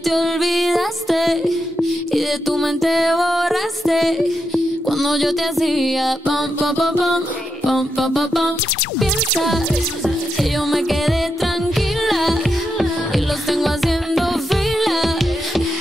te olvidaste y de tu mente borraste. Cuando yo te hacía pam pam pam pam pam pam pam pam. Piensa que yo me quedé tranquila y los tengo haciendo fila.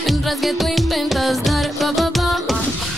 Mientras que tú intentas dar pam pam pam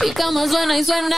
mi cama suena y suena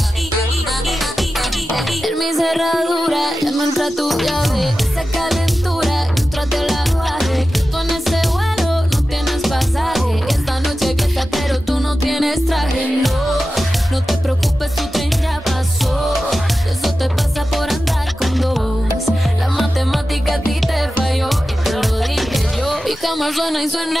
suena y suena.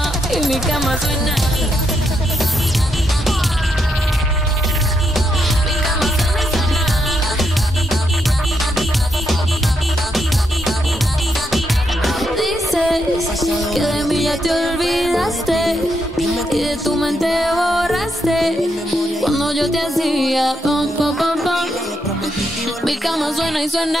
Suena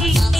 y suena.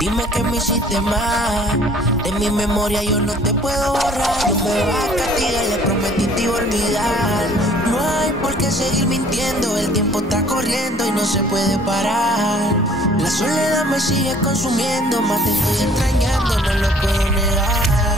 Dime que me hiciste mal. De mi memoria yo no te puedo borrar. No me vas a castigar, le prometí te a olvidar. No hay por qué seguir mintiendo. El tiempo está corriendo y no se puede parar. La soledad me sigue consumiendo. Más te estoy extrañando, no lo puedo negar.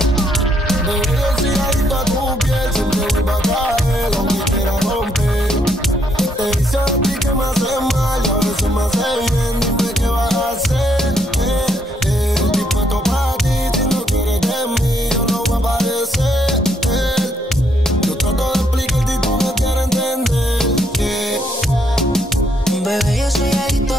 Bebé, a tu piel, siempre vuelvo a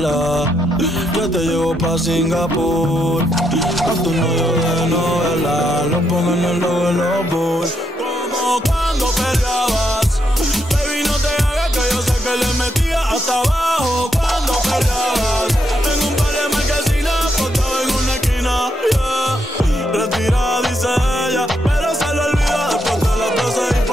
Yo te llevo pa' Singapur. A tu novio de novela, lo pongo en el logo de los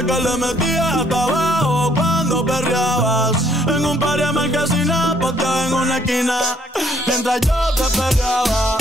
que que le metías hasta abajo cuando perreabas. En un par de marquesinas, porque en una esquina. Mientras yo te perreaba.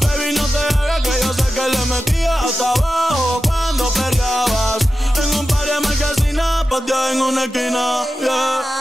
Baby, no te hagas que yo sé que le metías hasta abajo cuando perreabas. En un par de marquesinas, porque en una esquina. Yeah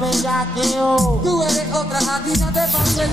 bellaqueo. Tú eres otra, aquí no te paso el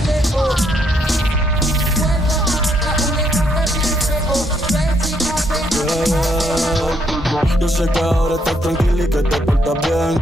Yo sé que ahora estás tranquila y que te portas bien,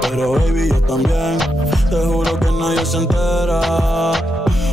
pero baby yo también. Te juro que nadie se entera.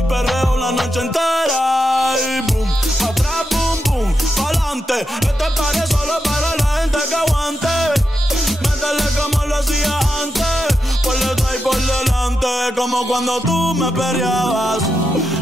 Perreo la noche entera y boom, atrás boom boom, pa'lante. Este paré solo para la gente que aguante. Métele como lo hacía antes por delante, como cuando tú me peleabas.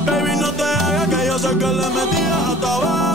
Baby, no te hagas que yo sé que le metías hasta abajo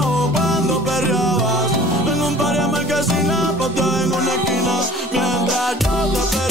pateada en una esquina, mientras yo te.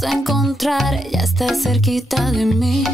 Vas a encontrar, ya está cerquita de mí.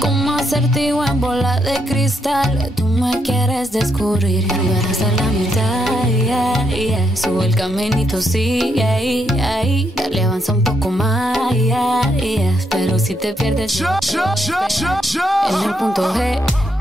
Como acertijo en bola de cristal, tú me quieres descubrir. Vas a la mitad, yeah, yeah. Sube el caminito, sigue ahí, ahí. Dale, avanza un poco más, yeah, yeah. Pero si te pierdes, yo, en el punto G.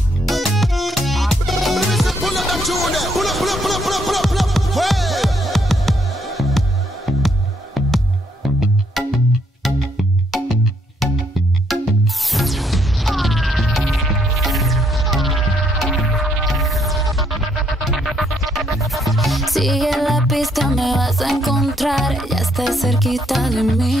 Sigue la pista, me vas a encontrar. Ya está cerquita de mí.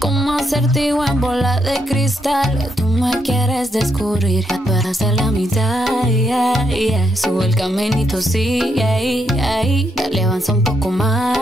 Como acertijo en bola de cristal. Tú me quieres descubrir. Vas a la mitad, yeah, yeah. Sube el caminito, sigue ahí, ahí. Dale, avanza un poco más.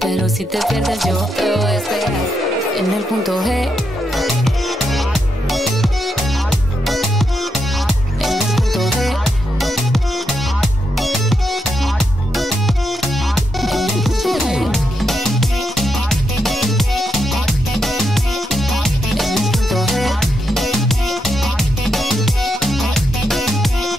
Pero si te pierdes, yo te voy a esperar. En el punto G.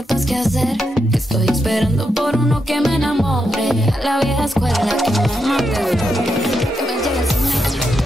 sepas qué hacer. Estoy esperando por uno que me enamore. A la vieja escuela que me mate. Que me llegue el cine,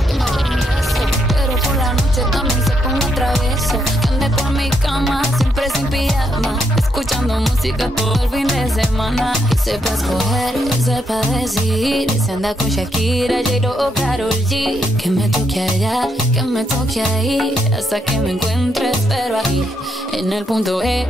que me dé un beso. Pero por la noche también se ponga travieso. Que ande por mi cama, siempre sin pijama. Escuchando música todo el fin de semana. Que sepa escoger, que sepa decidir. Si anda con Shakira, J-Lo o Karol G. Que me toque allá, que me toque ahí. Hasta que me encuentres, pero ahí, en el punto E.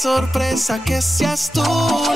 sorpresa que seas tú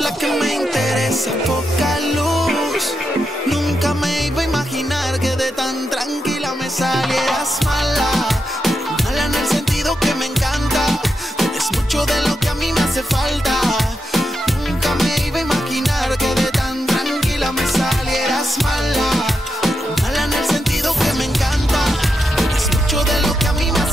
la que me interesa. Poca luz. Nunca me iba a imaginar que de tan tranquila me salieras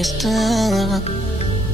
fiesta.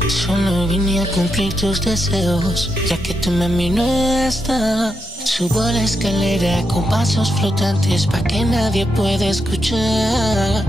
Solo vine a cumplir tus deseos, ya que tu mami no está. Subo la escalera con pasos flotantes pa' que nadie pueda escuchar.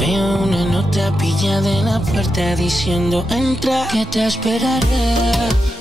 Veo una nota pillada en la puerta diciendo entra que te esperaré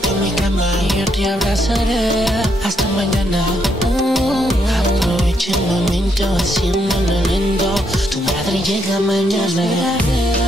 en mi cama y yo te abrazaré hasta mañana. Uh, aprovecha el momento haciéndolo lento. Tu madre llega mañana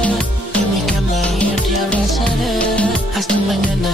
hasta mañana.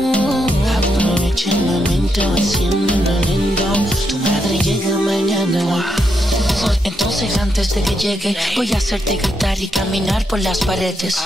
Uh, aprovecha el momento haciéndolo lindo. Tu madre llega mañana. Entonces antes de que llegue voy a hacerte gritar y caminar por las paredes.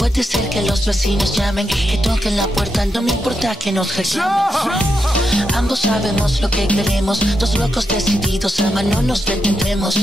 Puede ser que los vecinos llamen, que toquen la puerta, no me importa que nos reclamen. Ambos sabemos lo que queremos, dos locos decididos, a mano nos detendremos.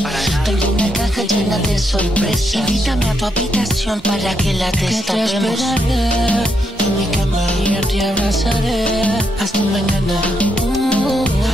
Tengo una caja llena de sorpresas. Invítame a tu habitación para que la destapemos. Te en mi cama y te abrazaré hasta mañana.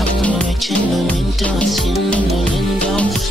Aprovecha el momento.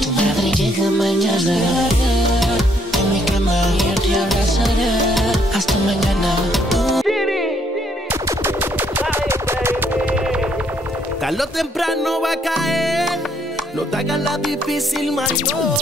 Tu madre llega mañana cama y te abrazaré hasta mañana. Tarde o temprano va a caer, no te hagas la difícil maniobra.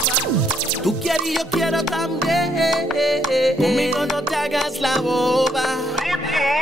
Tú quieres y yo quiero también. Conmigo no te hagas la boba.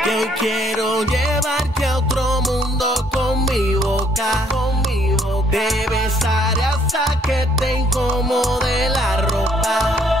Que quiero llevarte a otro mundo con mi boca. Con mi boca. Te besaré hasta que te incomode la ropa.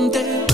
instante.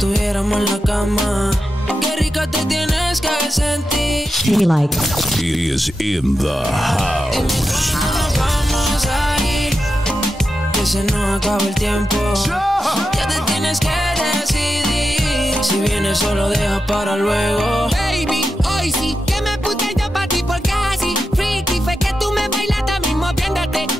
En la cama. Qué rica te tienes que sentir. He is in the house. Nos vamos a ir, que se nos acaba el tiempo. Ya te tienes que decidir. Si vienes solo deja para luego. Baby, hoy sí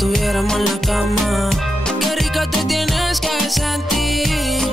estuviéramos en la cama. Qué rica te tienes que sentir,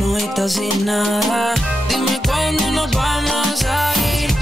no estás sin nada. Dime cuándo nos vamos a ir,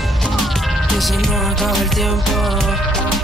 que se nos acaba el tiempo.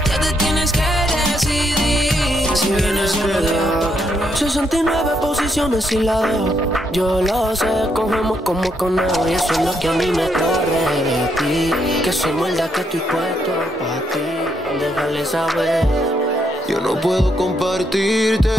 Ya te tienes que decidir, si vienes para luego. 69 posiciones y la dejo. Yo lo sé, cogemos como conejo. Y eso es lo que a mí me corre de ti. Que soy muerda que estoy puesto para ti. Déjale saber. Yo no puedo compartirte,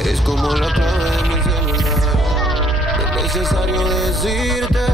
eres como la clave de mi celular. No es necesario decirte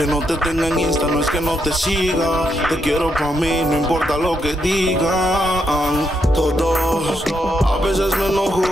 Que no te tenga en Insta, no es que no te siga. Te quiero para mí, no importa lo que digan. Todos, a veces me enojo.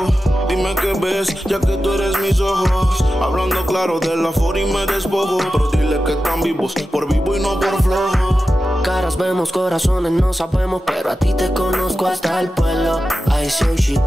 Dime qué ves, ya que tú eres mis ojos. Hablando claro de la for y me despojo. Pero dile que están vivos, por vivo y no por flojo. Caras vemos, corazones no sabemos, pero a ti te conozco hasta el pueblo. I say she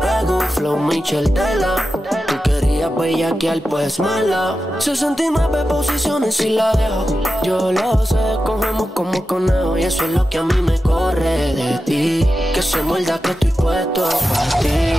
flow Michel Tela. Tú querías bellaquear, pues mala. 69 posiciones y la dejo. Yo lo sé, cogemos como conejo. Y eso es lo que a mí me corre de ti. Que se muerda que estoy puesto para ti.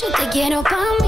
Yo te quiero pa'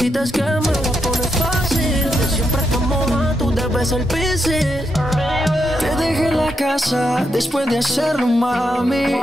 es que me la pones fácil siempre estamos tú debes ser piscis Te dejé la casa después de hacerlo, mami.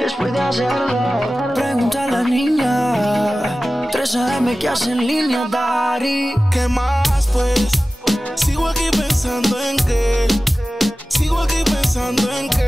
Después de hacerlo. Pregunta a la niña. 3 AM que hace en línea, Dari. ¿Qué más pues? Sigo aquí pensando en qué. Sigo aquí pensando en qué.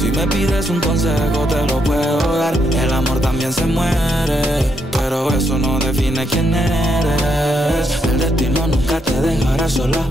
Si me pides un consejo, te lo puedo dar. El amor también se muere, pero eso no define quién eres. El destino nunca te dejará sola.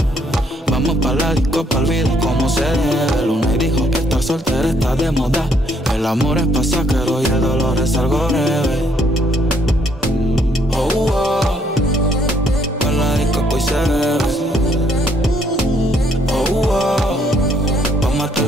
Vamos pa' la disco, pa' olvidar cómo se debe. Luna y dijo que estar soltera está de moda. El amor es pasajero y el dolor es algo breve.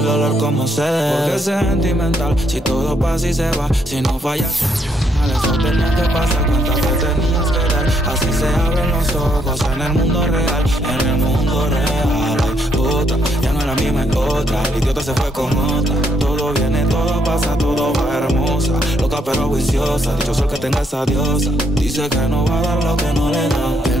Dolor como se. Porque es sentimental, si todo pasa y se va. Si no falla, eso tenía que pasar, cuántas te tenías que dar. Así se abren los ojos en el mundo real, en el mundo real. Ay, otra, ya no es la misma, es otra. El idiota se fue con otra. Todo viene, todo pasa, todo va hermosa. Loca pero juiciosa, dichoso el que tenga esa diosa. Dice que no va a dar lo que no le da. El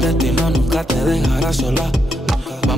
destino nunca te dejará sola.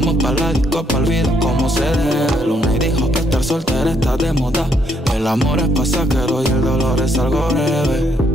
Vamos pa' la disco, pa' vida como se debe. Luna y dijo que estar soltera está de moda. El amor es pasajero y el dolor es algo breve.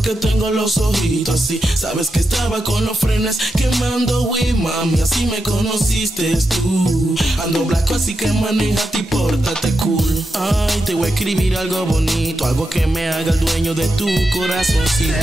Preguntes por qué tengo los ojitos así. Sabes que estaba con los frenes quemando, wey, mami. Así me conociste tú. Ando blanco, así que maneja y pórtate cool. Ay, te voy a escribir algo bonito. Algo que me haga el dueño de tu corazoncito.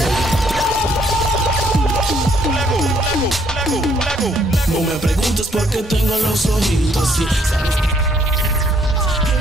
No me preguntes por qué tengo los ojitos así.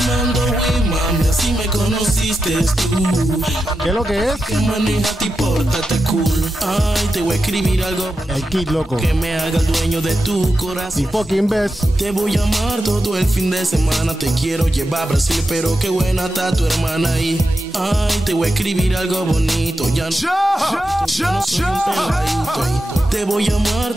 Quemando, wey, mami. Así me conociste tú. ¿Qué es lo que es? Que maneja y pórtate cool. Ay, te voy a escribir algo. El kid, loco. Que me haga el dueño de tu corazón. Y fucking best. Te voy a amar todo el fin de semana. Te quiero llevar a Brasil, pero qué buena está tu hermana ahí. Ay, te voy a escribir algo bonito. Ya no, ya no soy un peladito. Te voy a amar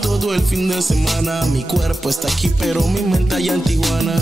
todo el fin de semana. Mi cuerpo está aquí, pero mi mente allá en Tijuana.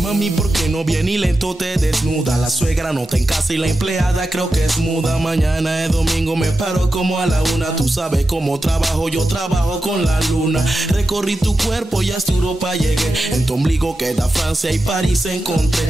Mami, ¿por qué no viene y lento te desnuda? La suegra no está en casa y la empleada creo que es muda. Mañana es domingo, me paro como a la una. Tú sabes cómo trabajo, yo trabajo con la luna. Recorrí tu cuerpo y hasta Europa llegué. En tu ombligo queda Francia y París encontré.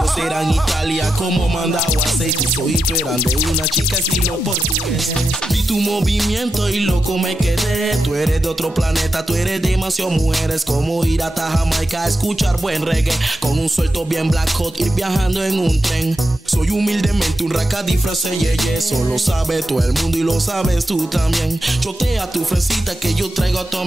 No será en Italia como manda aceite. Soy grande, una chica estilo portugués. Vi tu movimiento y loco me quedé. Tú eres de otro planeta, tú eres demasiado mujeres. Como ir hasta Jamaica a escuchar buen reggae. Con un suelto bien black hot, ir viajando en un tren. Soy humildemente un raca disfrace yeye. Eso lo sabe todo el mundo y lo sabes tú también. Chotea tu fresita que yo traigo a todos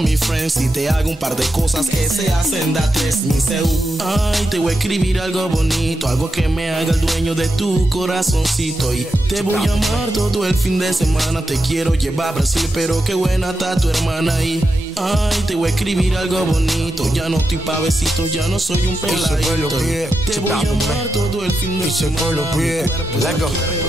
mis friends. Y te hago un par de cosas que se hacen da tres, mi seu. Ay, te voy a escribir algo bonito. Algo que me haga el dueño de tu corazoncito. Y te voy a amar todo el fin de semana. Te quiero llevar a Brasil, pero qué buena está hermana ahí. Ay, te voy a escribir algo bonito. Ya no estoy pa' besitos, ya no soy un peladito. Te voy a amar todo el fin de Y si el semana. pueblo pide, let go,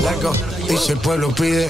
let go. Y si el pueblo pide,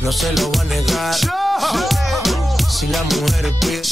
no se lo va a negar. Si la mujer pide,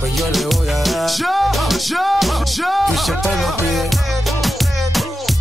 pues yo le voy a dar. Y si el pueblo pide,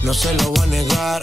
no se lo va a negar.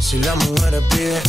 Si la mujer pide,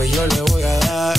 pues yo le voy a dar.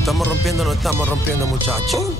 Estamos rompiendo, no estamos rompiendo, muchachos.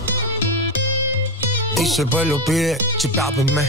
Y si el pueblo pide, chipápenme.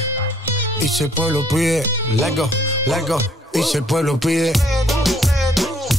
Y si el pueblo pide, let go, let go. Y si el pueblo pide,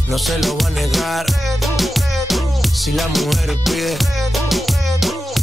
no se lo va a negar. Si la mujer pide,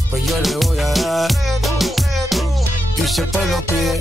pues yo le voy a dar. Y si el pueblo pide,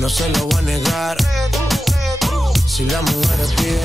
no se lo va a negar. Si la mujer pide,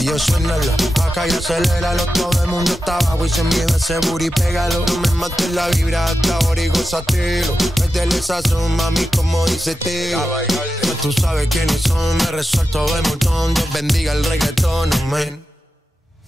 Y yo suénalo, acá y aceléralo Todo el mundo está abajo y se miedo ese booty Pégalo, no me mates la vibra hasta ahora y gozatelo. Métele sazón, mami, como dice Ya tú sabes quiénes son, me resuelto de montón. Dios bendiga el reggaetón, amén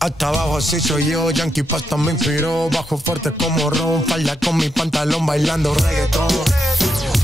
hasta abajo así soy yo, Yankee Pasta me inspiró Bajo fuerte como Ron, falda con mi pantalón bailando reggaetón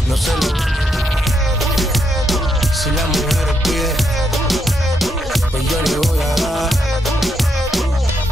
No sé lo Si la mujer pide pues yo le voy a dar.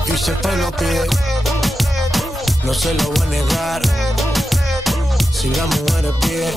Y si te lo pide, no se lo voy a negar. Si la mujer pide,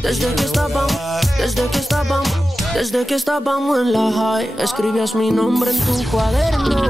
Desde que estábamos, desde que estábamos, desde que estábamos en la high, escribías mi nombre en tu cuaderno.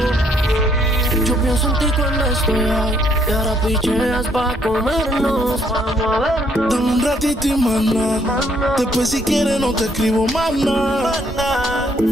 Yo pienso en ti cuando estoy high, y ahora picheas pa' comernos. Vamos a vernos. Dame un ratito y mana. Después si quieres no te escribo más nada.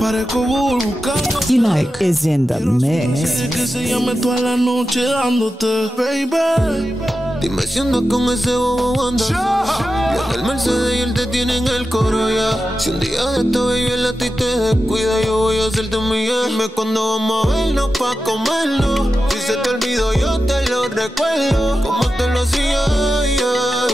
Parezco Google buscando. T-Like is in the mix. Quiere que se llame toda la noche dándote, baby. Dime si andas con ese bobo anda. Viene el Mercedes y él te tiene en el coro ya. Si un día de esto baby el a ti te descuida, yo voy a hacerte mía. Dime cuando vamos a vernos pa' comernos. Si se te olvidó, yo te lo recuerdo. Como te lo hacía,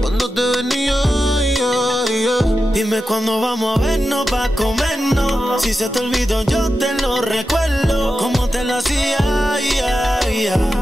cuando te venía, Dime cuando vamos a vernos pa' comernos. Si se te olvidó, yo te lo recuerdo. Como te lo hacía,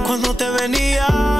cuando te venía,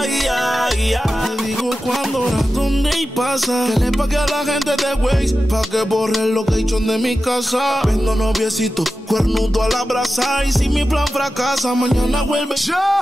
Te digo cuando, hora, dónde y pasa. Que le pague a la gente de Waze pa' que borre el location de mi casa. Vendo noviecito, cuernudo a la brasa. Y si mi plan fracasa, mañana vuelve. Ya.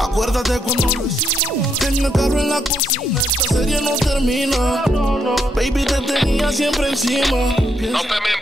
Acuérdate cuando tengo el carro en la cocina. Esta serie no termina. Baby, te tenía siempre encima. No te me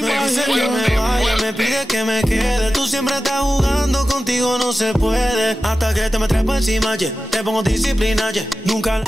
me dice que me vaya, me pide que me quede. Tú siempre estás jugando, contigo no se puede. Hasta que te me trepo encima, yeah. te pongo disciplina, yeah. Nunca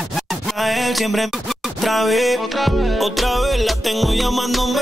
a él, siempre otra vez, otra vez, la tengo llamándome.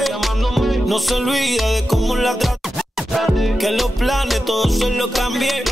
No se olvida de cómo la trato. Que los planes todos se lo cambié.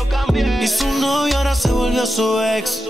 Y su novio ahora se volvió su ex.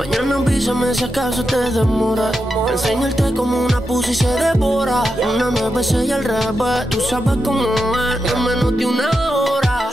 Mañana avísame si acaso te demora. Enseñarte como una pussy se devora. Una nueve, y al revés. Tú sabes cómo es, en menos de una hora.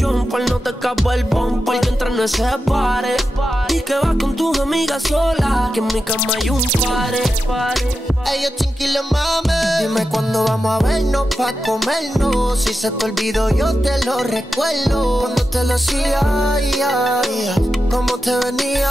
Jumpers. No te acabo el bumper. Que entra en ese pare. Y que vas con tus amigas sola. Que en mi cama hay un pare. Ellos chinquiles mame. Dime cuándo vamos a vernos pa' comernos. Si se te olvidó, yo te lo recuerdo. Cuando te lo hacía, ya, ya. Cómo te venía,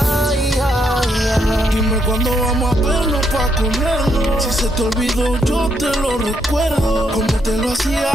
ya, ya. Dime cuándo vamos a vernos pa' comernos. Si se te olvidó, yo te lo recuerdo. Como te lo hacía,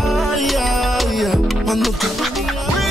ya, ya. Cuando te venía.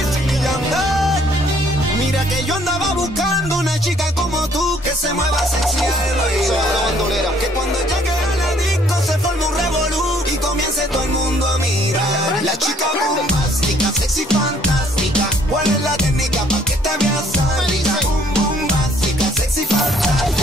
Mira que yo andaba buscando una chica como tú que se mueva sexy al bailar. Que cuando llegue a la disco se forme un revolú y comience todo el mundo a mirar. La chica bombástica, sexy fantástica. ¿Cuál es la técnica para que te veas rica? Boom, boom, básica, sexy fantástica.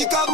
Chica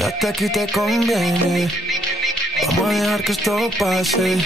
Quédate aquí te conviene. Vamos a dejar que esto pase.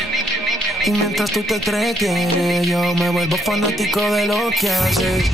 Y mientras tú te entretienes, yo me vuelvo fanático de lo que haces.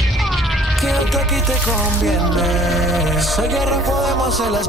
Quédate aquí te conviene. Soy guerra, podemos hacer las.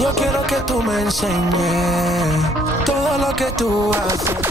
Yo quiero que tú me enseñes todo lo que tú haces.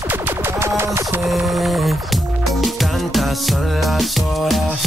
haces. Tantas son las horas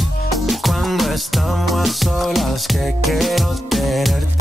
cuando estamos a solas que quiero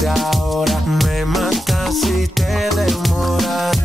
ahora. Me matas si te demoras.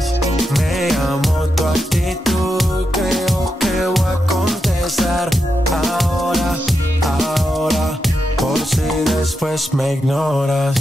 Me amo tu actitud, creo que voy a contestar. Ahora, ahora, por si después me ignoras.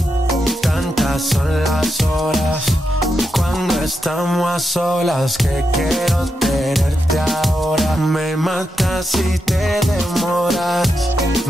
Tantas son las horas cuando estamos a solas que quiero tenerte ahora. Me matas si te demoras.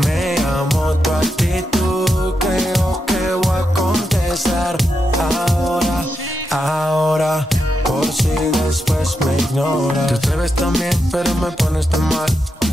Me amo tu actitud, creo que voy a contestar ahora, ahora. Por si después me ignoras. Te ves tan bien, pero me pones tan mal.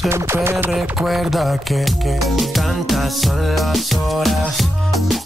Siempre recuerda que, que tantas son las horas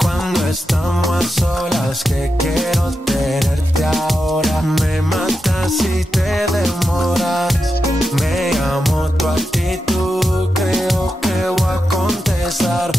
cuando estamos a solas que quiero tenerte ahora. Me matas si te demoras. Me amo tu actitud, creo que voy a contestar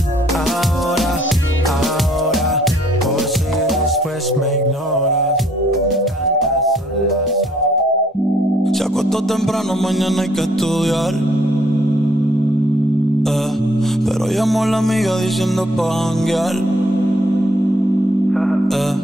ahora, ahora, por si después me ignoras. Tantas son las Se acostó temprano, mañana hay que estudiar. Eh, pero llamó a la amiga diciendo pa' janguear. Eh,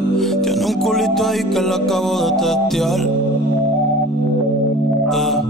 tiene un culito ahí que le acabo de testear. Eh,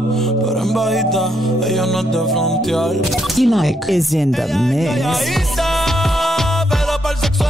pero en bajita, ella no es de frontear. D-Like is in the mix. Pero para el sexo es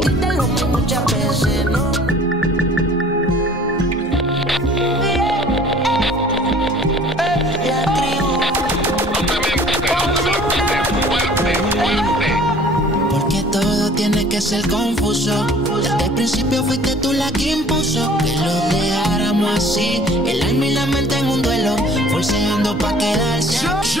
ser confuso. Desde el principio fuiste tú la que impuso que lo dejáramos así. El alma y la mente en un duelo, forceando pa' quedarse aquí.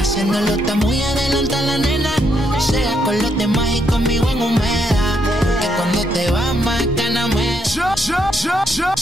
Haciéndolo está muy adelante la nena. Sea con los demás y conmigo en humedad. Que cuando te vas más da.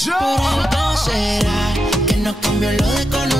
Por algo será que no cambió lo de conocerte.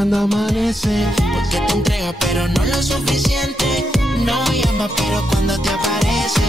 Cuando amanece. Porque te entrega, pero no lo suficiente. No llama, pero cuando te aparece.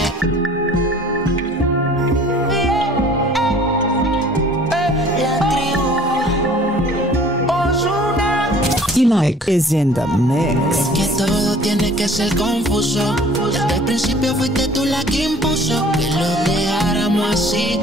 D-Like is in the mix. Que todo tiene que ser confuso. Desde el principio fuiste tú la que impuso que lo dejáramos así.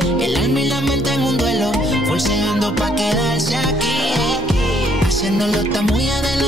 Haciéndolo está muy adelante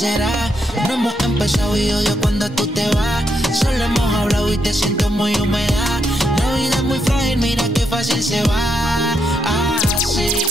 no hemos empezado y odio cuando tú te vas. Solo hemos hablado y te siento muy humedad. La vida es muy frágil, mira qué fácil se va. Así,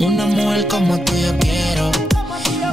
una mujer como tú yo quiero.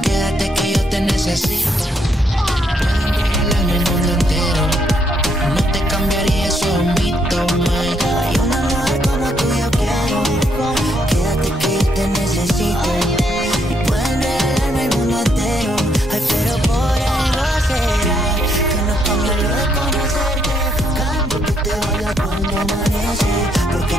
Quédate que yo te necesito.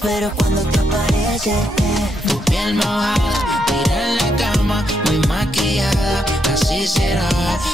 Pero cuando te aparece, eh. Tu piel mojada, tira en la cama, muy maquillada, así será.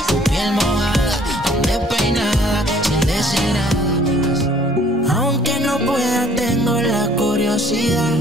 Tu piel mojada, despeinada, sin decir nada. Aunque no pueda, tengo la curiosidad.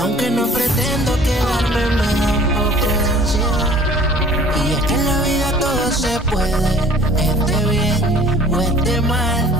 Aunque no pretendo quedarme, me da. Y es que en la vida todo se puede, esté bien o esté mal.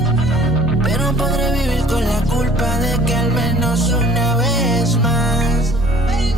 Con la culpa de que al menos una vez más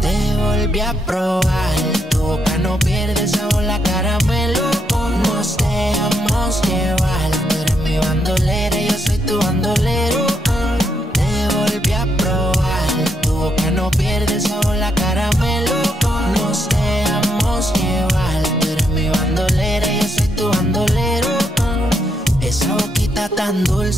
te volví a probar.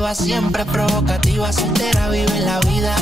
La sativa, siempre provocativa. Soltera vive la vida.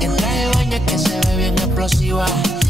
En traje baño que se ve bien explosiva.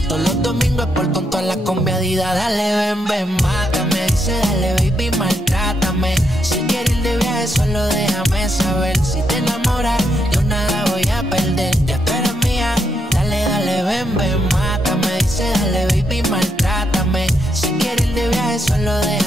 Todos los domingos por con todas las conviadidas. Dale, ven, ven, mátame. Dice, dale, baby, maltrátame. Si quieres ir de viaje, solo déjame saber. Si te enamoras, yo nada voy a perder. Ya tú eres mía. Dale, dale, ven, ven, mátame. Dice, dale, baby, maltrátame. Si quieres ir de viaje, solo déjame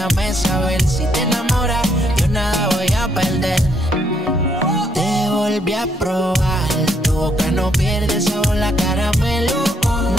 probar. Tu boca no pierde sabor, la caramelo.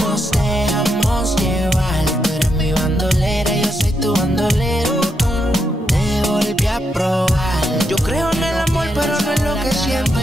Nos dejamos llevar. Tú eres mi bandolera, yo soy tu bandolero. Te volví a probar. Yo creo en el amor, pero no es lo que siento.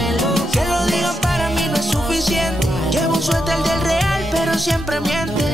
Que lo digan para mí no es suficiente. Llevo un suéter del real, pero siempre miente.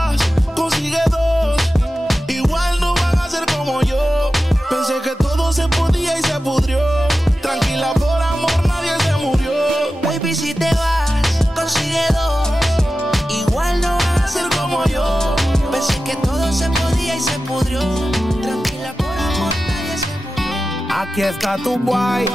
Aquí está tu guay.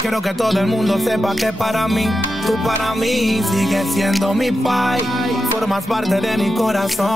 Quiero que todo el mundo sepa que para mí, tú para mí sigues siendo mi pai. Formas parte de mi corazón.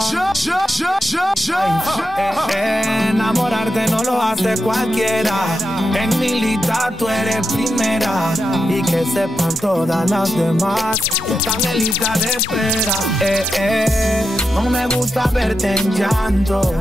Eh, eh, enamorarte no lo hace cualquiera. En mi lista tú eres primera. Y que sepan todas las demás que están en lista de espera. Eh, eh, no me gusta verte en llanto.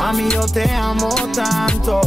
Mami, yo te amo tanto.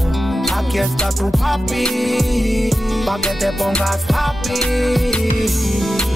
Aquí está tu papi, pa' que te pongas happy.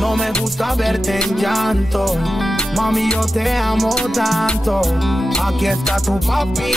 No me gusta verte en llanto. Mami, yo te amo tanto. Aquí está tu papi,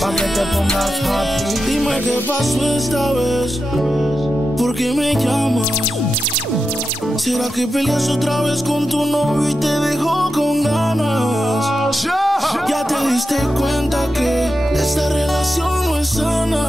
pa' que te pongas happy. Dime qué pasó esta vez. ¿Por qué me llamas? ¿Será que peleas otra vez con tu novio y te dejó con ganas? Ya te diste cuenta que esta relación no es sana.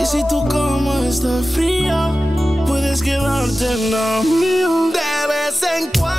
Y si tu cama está fría, puedes quedarte en la mía. De vez en cuando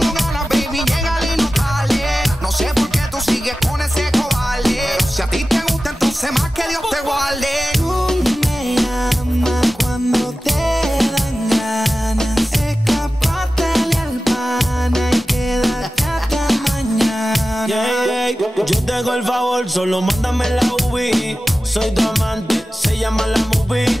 El favor, solo mándame la UV. Soy tu amante, se llama la movie.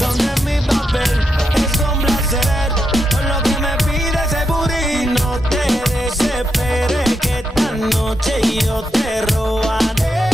Donde mi papel es un placer. Por lo que me pide ese booty. No te desesperes que esta noche yo te robaré.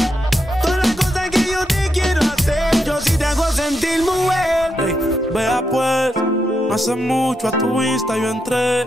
Todas las cosas que yo te quiero hacer. Yo sí te hago sentir mujer. Ey, vea pues, no hace mucho a tu vista yo entré.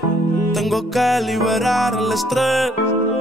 Tengo que liberar el estrés.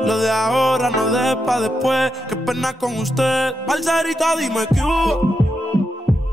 Lo de ahora no de pa' después. Qué pena con usted. Balsarita, dime que hubo.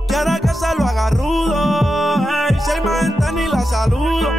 Quiere que se lo haga rudo. Si hay más gente ni la saludo.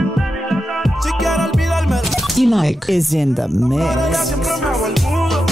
Si quiere olvidarme, Unike is in the mix. siempre me hago el mudo.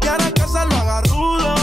Quiere que se lo haga rudo.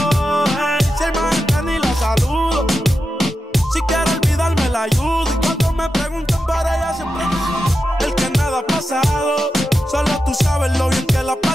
Si hay más gente ni la saludo. Si quiere olvidarme, la ayudo. Y cuando me preguntan para ella, siempre el que nada ha pasado.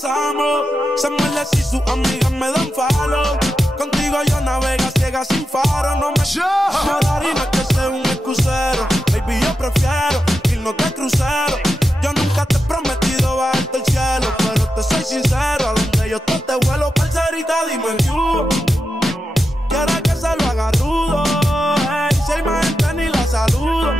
Pasamos. Se si sus amigas me dan falo. Contigo yo navega ciega sin faro. No me moraría que sea un excusero. Baby, yo prefiero irnos de crucero.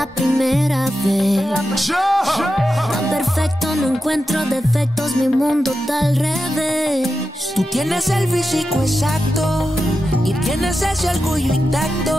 La primera vez. Tan perfecto, no encuentro defectos, mi mundo está al revés. Tú tienes el físico exacto y tienes ese orgullo intacto.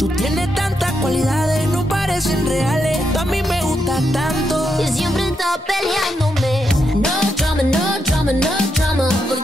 Tú tienes tantas cualidades, no parecen reales. Tú a mí me gusta tanto. Y siempre está peleándome. No drama, no drama, no drama. ¿Por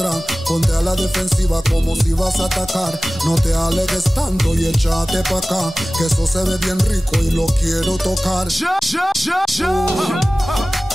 atrás. Ponte a la defensiva como si vas a atacar. No te alegues tanto y échate pa' acá. Que eso se ve bien rico y lo quiero tocar.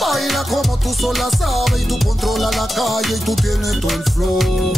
Baila como tú sola sabes y tú controlas la calle y tú tienes el flow.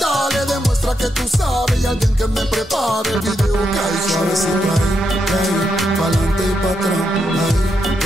Dale, demuestra que tú sabes y alguien que me prepare el video que hay suavecito ahí, ahí, pa'lante y pa' atrás, ahí,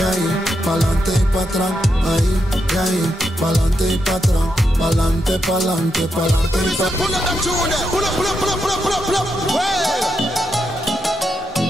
ahí, pa'lante y pa' atrás, ahí, ahí, pa'lante y pa' atrás, pa'lante, pa'lante, pa'lante y pa'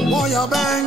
Voy a ven,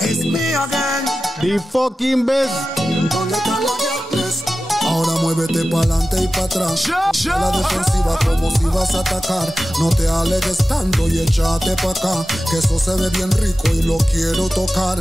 it's me again. The fucking best. ¿Dónde las diablas? Ahora muévete pa'lante y pa' atrás. A la defensiva como si vas a atacar. No te alegues tanto y échate pa' acá. Que eso se ve bien rico y lo quiero tocar.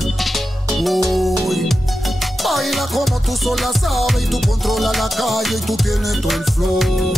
Uy. Baila como tú sola sabes y tú controlas la calle y tú tienes todo el flow.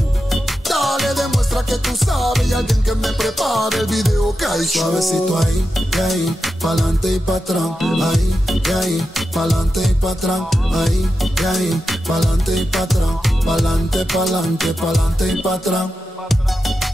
Dale, demuestra que tú sabes y alguien que me prepare el video que hay suavecito ahí, y ahí, pa'lante y pa' atrás, ahí, y ahí, pa'lante y pa' atrás, ahí, y ahí, pa'lante y pa' atrás, pa'lante, pa'lante, pa'lante y pa'.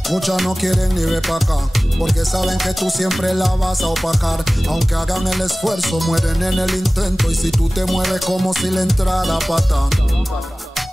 Muchas no quieren ni ver pa' acá, porque saben que tú siempre la vas a opacar. Aunque hagan el esfuerzo, mueren en el intento. Y si tú te mueves como si le entrara pata.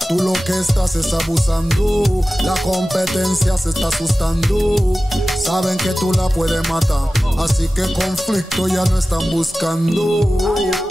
Tú lo que estás es abusando, la competencia se está asustando. Saben que tú la puedes matar, así que conflicto ya no están buscando.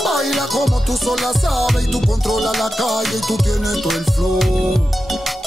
Baila como tú sola sabes y tú controlas la calle y tú tienes todo el flow.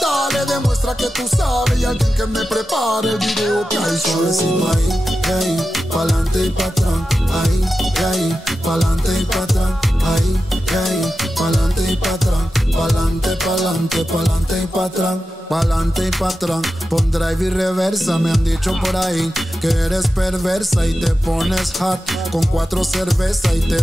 Dale, demuestra que tú sabes y alguien que me prepare el video que hay suavecito ahí, ahí, pa'lante y pa' atrás, ahí, ahí, pa'lante y pa' atrás, ahí, ahí, pa'lante y pa' atrás, pa'lante, pa'lante, pa'lante y pa' atrás, pa'lante y pa' atrás, pon drive y reversa, me han dicho por ahí que eres perversa y te pones hot con cuatro cervezas y te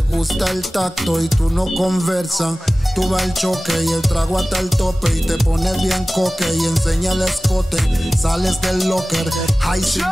gusta el tacto y tú no conversas, tú vas al choque y el trago hasta el tope y te pones bien coque y enseña el escote, sales del locker, high sin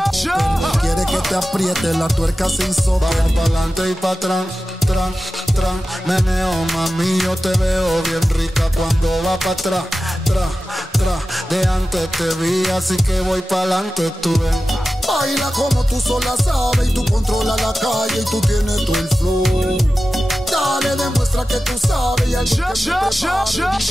quiere que te apriete la tuerca sin vamos pa'lante y pa' atrás, tran, tran, meneo mami, yo te veo bien rica cuando va pa' atrás, tra, tra, de antes te vi, así que voy pa'lante, tú ven. Baila como tú sola sabes y tú controlas la calle y tú tienes todo el flow. Dale, demuestra que tú sabes y algo que. Suavecito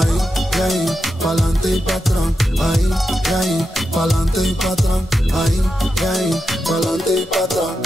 ahí, y ahí, pa'lante y pa' atrás. Ahí, y ahí, pa'lante y pa' atrás. Ahí, y ahí, pa'lante y pa' atrás.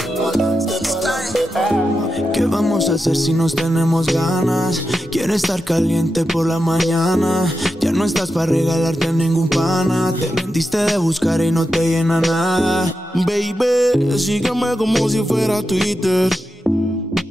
¿Qué vamos a hacer si nos tenemos ganas? Quiero estar caliente por la mañana. Ya no estás para regalarte a ningún pana. Te rendiste de buscar y no te llena nada. Baby, sígueme como si fuera Twitter.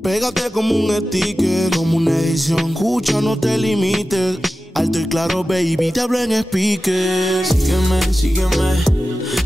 Pégate como un sticker, como una edición. Escucha, no te limites. Alto y claro, baby, te hablo en speaker. Sígueme, sígueme.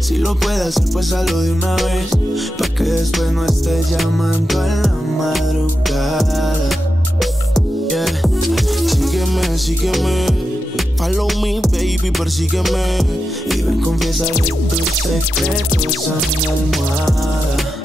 Si lo puedes hacer, pues hazlo de una vez. Pa' que después no estés llamando a la madrugada. Yeah. Sígueme, sígueme. Follow me, baby, persígueme. Y ven, confiesa tus secretos a mi almohada.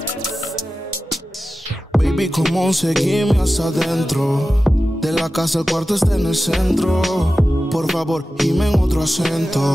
Baby, ¿cómo seguirme hasta adentro? De la casa el cuarto está en el centro. Por favor, dime en otro acento.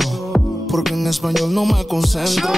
Porque en español no me concentro.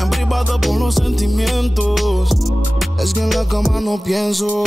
En privado por los sentimientos. Es que en la cama no pienso.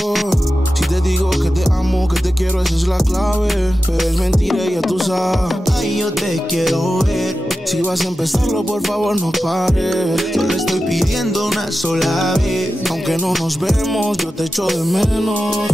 Si te digo que te amo, que te quiero, esa es la clave. Pero es mentira, ya tú sabes. Ay, yo te quiero ver. Si vas a empezarlo, por favor, no pares. Solo estoy pidiendo una sola vez. Aunque no nos vemos, yo te echo de menos.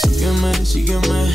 Sígueme, sígueme.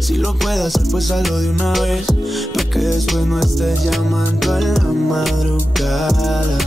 Si lo puedes hacer, pues hazlo de una vez. Pa' que después no estés llamando a la madrugada.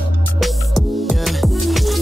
Yeah.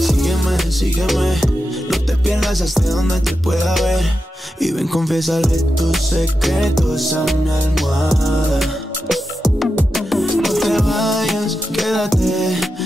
Sígueme, sígueme. No te pierdas hasta donde te pueda ver. Y ven, confiésale tus secretos a mi almohada.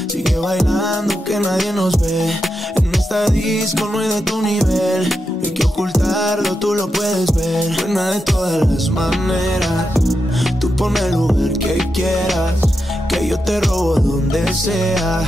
Sigue bailando que nadie nos ve. En esta disco no hay de tu nivel. No hay que ocultarlo, tú lo puedes ver. Buena de todas las maneras. Tú pon el lugar que quieras. Yo te robo donde sea.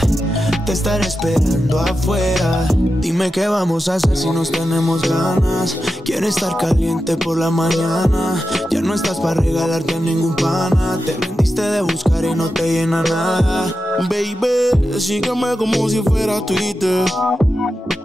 Te estaré esperando afuera. Dime qué vamos a hacer si nos tenemos ganas. Quiero estar caliente por la mañana. Ya no estás para regalarte a ningún pana. Te rendiste de buscar y no te llena nada. Baby, sígueme como si fuera Twitter.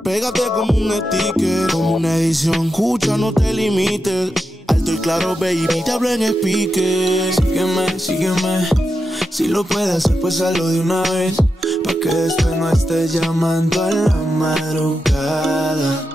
Pégate como un sticker, como una edición. Escucha, no te limites. Alto y claro, baby, te hablo en speaker. Sígueme, sígueme. Si lo puedes hacer, pues hazlo de una vez. Pa' que después no estés llamando a la madrugada.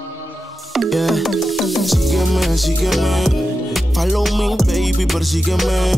Yeah. Sígueme, sígueme. Follow me, baby, persígueme.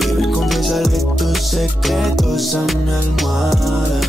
Y ven, confiésale tus secretos a mi almohada.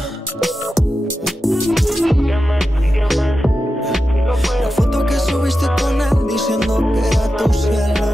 La foto que subiste con él diciendo que era tu cielo.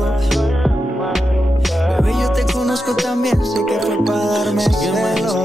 Conozco también, sé que fue para darme celos.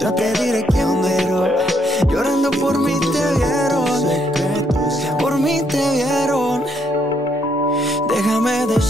No te diré quién, pero llorando por mí te vieron. Por mí te vieron. Déjame decirte.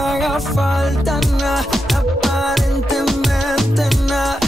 Haga falta nada, aparentemente nada.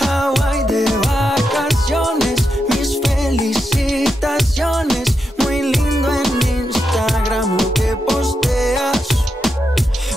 Hawaii de vacaciones, mis felicitaciones. Muy lindo en Instagram lo que posteas.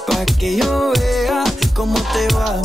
Pa' que yo vea cómo te va,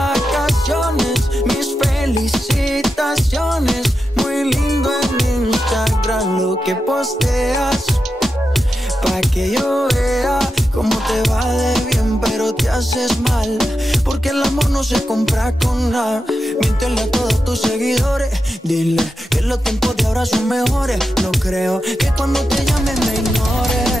Miéntele a todos tus seguidores. Dile que los tiempos de ahora son mejores. No creo que cuando te llamen me ignores.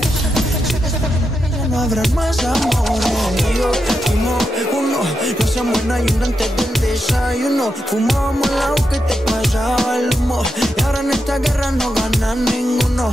Ya no habrá más amores. Y yo fuimos uno. No se buena y antes del desayuno. Fumábamos agua que te pasaba el humo. Y ahora en esta guerra no gana ninguno.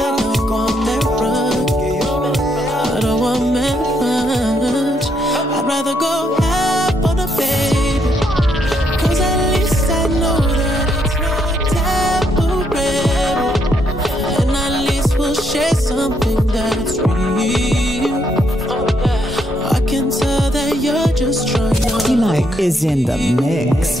is in the mix.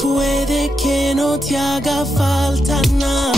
Puede que no te haga falta nada.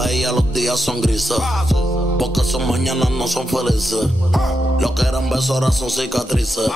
para ella los días son grises. Porque son mañanas no son felices. Lo que eran besos ahora son cicatrices.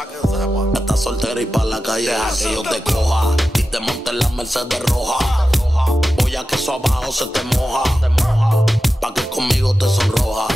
Estás soltera y para la calle deja que yo te coja. Y te monte en la Mercedes roja. Voy a que eso abajo se te moja. Pa' que conmigo te sonroja.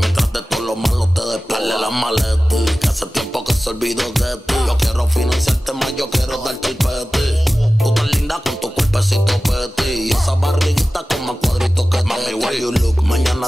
Mientras de todo lo malo te despele la maleta. Que hace tiempo que se olvidó de ti. Yo quiero financiarte más, yo quiero darte el peti.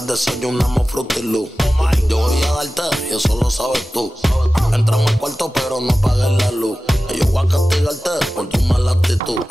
desayunamos frutilú. Yo voy a darte y eso lo sabes tú. Entramos al cuarto pero no apagues la luz. Y yo voy a castigarte por tu mala actitud.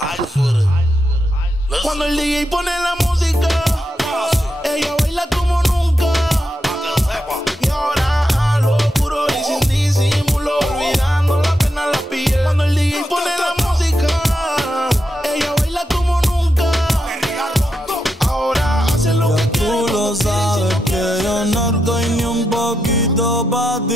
Cuando el DJ pone la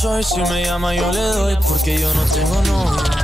soy, si me llama yo le doy porque yo no tengo novio.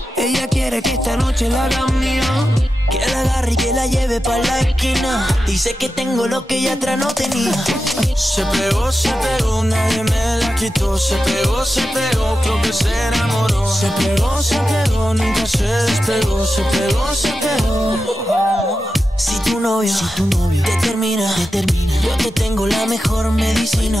Se pegó, se pegó, nadie me la quitó. Se pegó, se pegó, creo que se enamoró. Se pegó, se pegó, nunca se despegó. Se pegó, se pegó. Si tu novio, si tu novio te termina, te termina, yo te tengo la mejor medicina.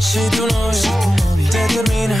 Si tu novio, si tu novio te termina,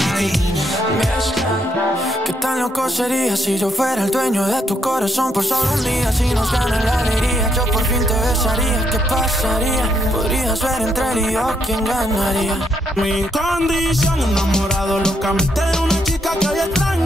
mezcla. ¿Qué tan loco sería si yo fuera el dueño de tu corazón por solo un día? Si nos gana la alegría, yo por fin te besaría. ¿Qué pasaría? Podrías ver entre él y yo quién ganaría. Mi condición, enamorado locamente de una chica que hoy extraño.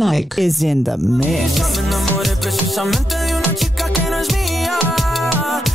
T-Like is in the mix. Yo me enamoré precisamente de una chica que no es mía.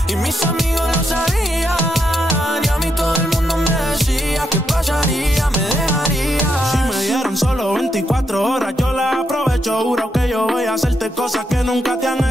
Y mis amigos lo sabían. Y a mí todo el mundo me decía que pasaría, me dejaría. Si me dieron solo 24 horas, yo la aprovecho. Juro que yo voy a hacerte cosas que nunca te han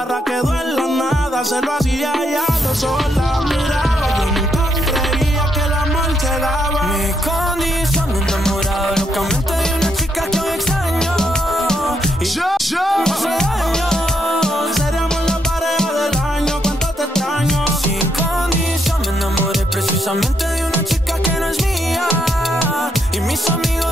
todo arra quedó en la nada. Se lo hacía y a los ojos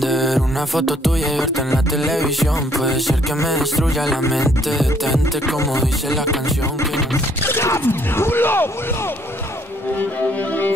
ver una foto tuya y verte en la televisión. Puede ser que me destruya la mente. Detente como dice la canción que no.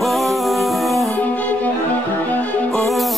Oh, oh.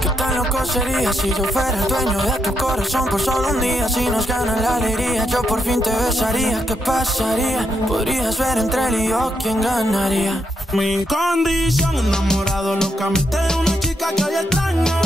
¿Qué tan loco sería si yo fuera el dueño de tu corazón por solo un día? Si nos gana la alegría, yo por fin te besaría. ¿Qué pasaría? Podrías ver entre él y yo quién ganaría. Mi condición, enamorado locamente de una chica que hoy extraño.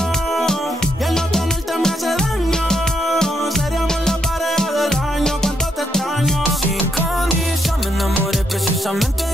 Y el no tenerte me hace daño. Seríamos la pareja del año, cuánto te extraño. Sin condición, me enamoré precisamente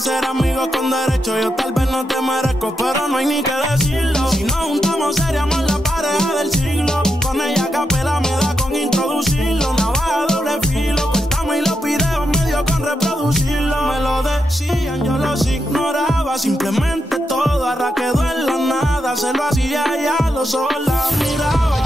ser amigo con derecho. Yo tal vez no te merezco, pero no hay ni que decirlo. Si nos juntamos, seríamos la pareja del siglo. Con ella capela me da con introducirlo. Navaja doble filo. Cortamos y los videos medio con reproducirlo. Me lo decían, yo los ignoraba. Simplemente todo arra en la nada. Se lo hacía ya, lo sola miraba.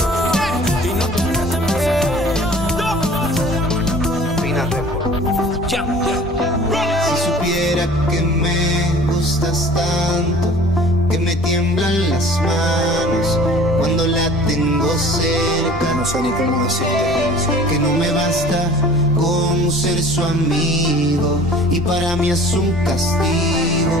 Que no me basta con ser su amigo y para mí es un castigo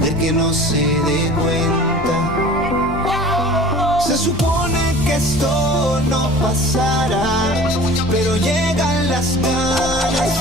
ver que no se dé cuenta. Se supone que esto no pasará, pero llegan las ganas.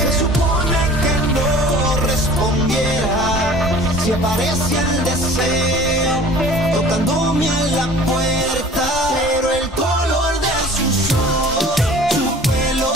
Se supone que no respondiera si aparece el deseo tocándome a la puerta. Pero el color de sus ojos, su pelo,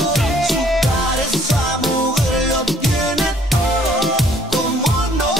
su cara, esa mujer lo tiene todo. Como no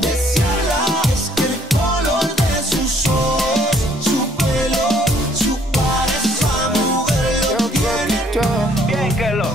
desearla, es que el color de sus ojos, su pelo, su cara, esa mujer lo tiene todo. Bien que lo.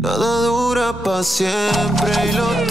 Nada dura para siempre y lo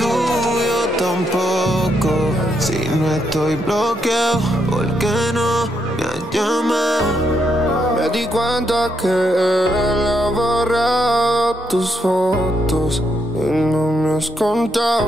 estoy bloqueado, ¿por qué no me has llamado? Me di cuenta que él ha borrado tus fotos y no me has contado.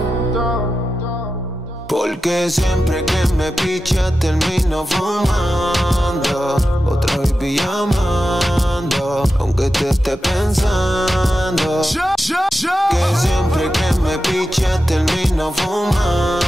Porque siempre que me picha termino fumando Otra vez llamando Aunque te esté pensando Que siempre que me picha termino fumando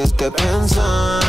Te esté pensando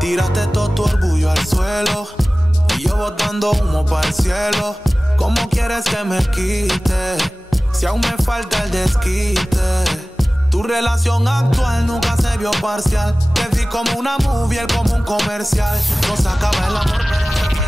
Tiraste todo tu orgullo al suelo y yo botando humo para el cielo. ¿Cómo quieres que me quite? Si aún me falta el desquite. Tu relación actual nunca se vio parcial. Te vi como una movie, como un comercial. No se acaba el amor, pero se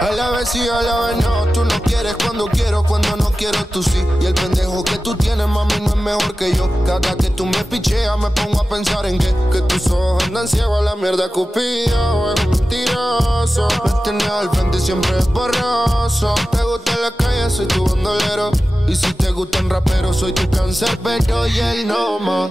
A la vez sí, a la vez no. Tú no quieres cuando quiero, cuando no quiero tú sí. Y el pendejo que tú tienes, mami, no es mejor que yo. Cada que tú me picheas, me pongo a pensar en que, que tus ojos andan ciegos a la mierda cupido. Es mentiroso. Me tienes al frente siempre es borroso. Te gusta la calle, soy tu bandolero. Y si te gustan raperos, soy tu cáncer, pero y él no más.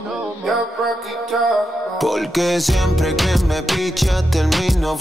Porque siempre que me picha termino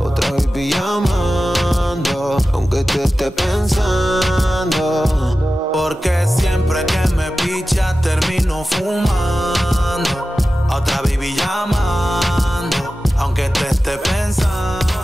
Otra vez llamando Aunque te esté pensando Porque siempre que me picha termino fumando. Otra baby llamando, aunque te esté pensando.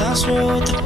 Aguantas otra.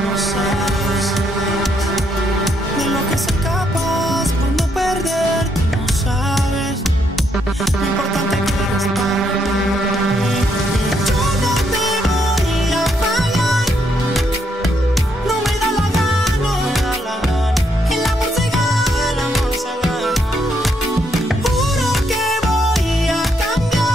No sabes de lo que soy capaz por no perderte, no sabes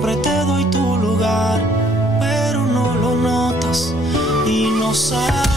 Siempre te doy tu lugar, pero no lo notas y no sabes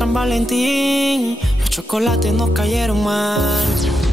San Valentín. Los chocolates nos cayeron mal.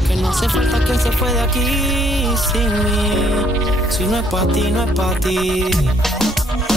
Que no hace falta quien se fue de aquí sin mí. Si no es para ti, no es para ti.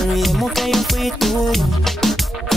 Olvidemos que yo fui tuyo.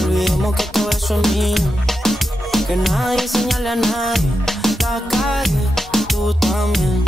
Olvidemos que todo eso es mío. Que nadie señale a nadie. La calle, tú también.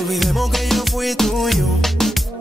Olvidemos que yo fui tuyo.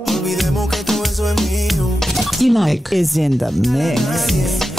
Olvidemos que todo eso es mío. Like is in the mix.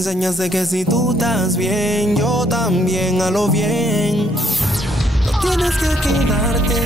Enseñaste que si tú estás bien, yo también a lo bien. No tienes que quedarte.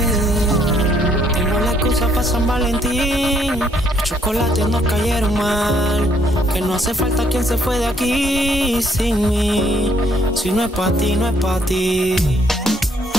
Tengo la excusa para San Valentín. Los chocolates nos cayeron mal. Que no hace falta quien se fue de aquí sin mí. Si no es para ti, no es para ti.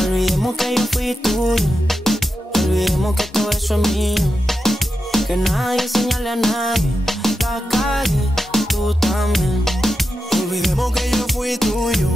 Olvidemos que yo fui tuyo. Olvidemos que todo eso es mío. Que nadie señale a nadie. La calle, también. Olvidemos que yo fui tuyo.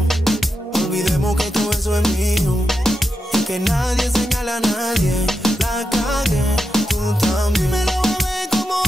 Olvidemos que todo eso es mío. Y que nadie señala a nadie. La calle, tú también. Bebé, ¿cómo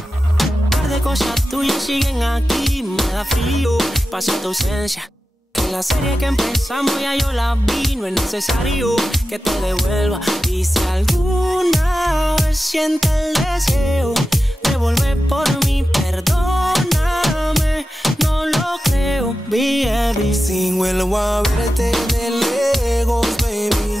siguen aquí. Me da frío, pasa tu ausencia. Que la serie que empezamos ya yo la vi. No es necesario que te devuelva. Y si alguna vez sientes el deseo de volver por mí, perdóname. No lo creo, baby. Si vuelvo a verte de lejos, baby.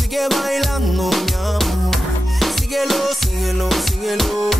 Sigue bailando, mi amor. Síguelo, síguelo, síguelo.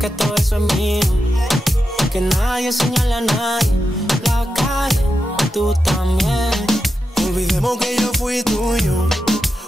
Que todo eso es mío. Que nadie señala a nadie. La calle, tú también. Olvidemos que yo fui tuyo.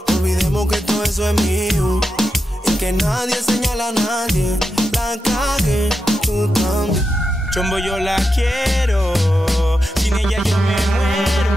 Olvidemos que todo eso es mío. Y que nadie señala a nadie. La cague, tú también. Chombo yo la quiero, sin ella yo me muero.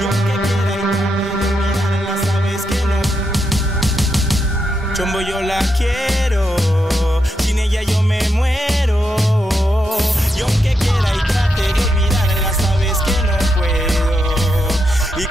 Y aunque quiera y mirarla, sabes que no. Chombo yo la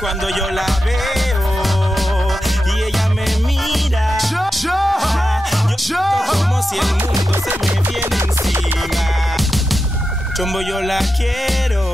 cuando yo la veo y ella me mira, yo siento como si el mundo se me viene encima. Chombo yo la quiero,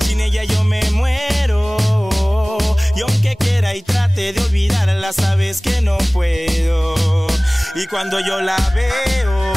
sin ella yo me muero. Y aunque quiera y trate de olvidarla, sabes que no puedo. Y cuando yo la veo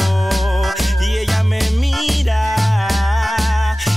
y ella me mira,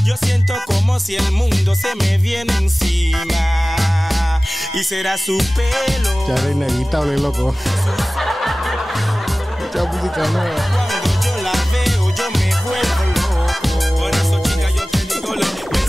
yo siento como si el mundo se me viene encima. Y será su pelo. Ya reinerita, ole loco. Mucha música nueva.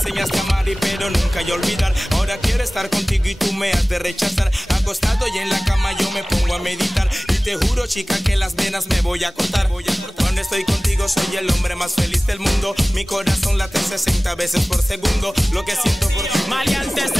enseñaste a amar y pero nunca y olvidar. Ahora quiero estar contigo y tú me has de rechazar. Acostado y en la cama yo me pongo a meditar. Y te juro, chica, que las venas me voy a cortar. Voy a cortar. Cuando estoy contigo soy el hombre más feliz del mundo. Mi corazón late 60 veces por segundo. Lo que siento por ti. Maleantes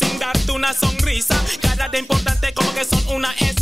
sin darte una sonrisa. Cara de importante como que son una S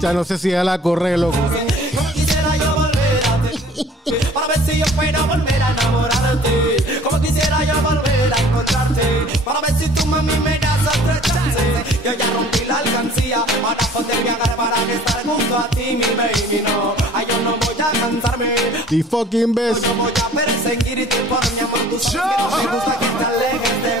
Ya no sé si ella la corre, loco. Quisiera yo volver a tenerte, para ver si yo puedo volver a enamorarte. Como quisiera yo volver a encontrarte, para ver si tú mami me das otra chance. Yo ya rompí la alcancía para poder viajar para estar junto a ti, mi baby, no. Ay, yo no voy a cansarme. Y fucking best. Yo voy a perseguirte por mi amor, tú sabes que no me gusta que te alejes de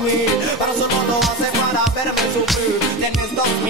mí. Para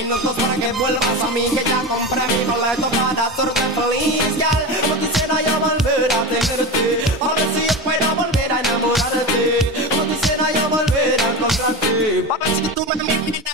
minutos para que vuelvas a mí Que ya compré mi boleto para hacerte feliz Gal, como quisiera yo volver a tenerte A ver si puedo volver a enamorarte. Como quisiera yo volver a encontrarte. A ver si tú me miras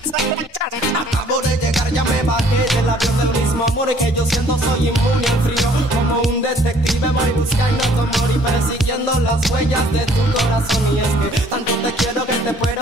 Acabo de llegar, ya me bajé del avión del mismo amor Que yo siento soy inmune al frío. Como un detective voy buscando tu amor Y persiguiendo las huellas de tu corazón. Y es que tanto te quiero que te puedo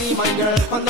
ti, my girl Cuando lo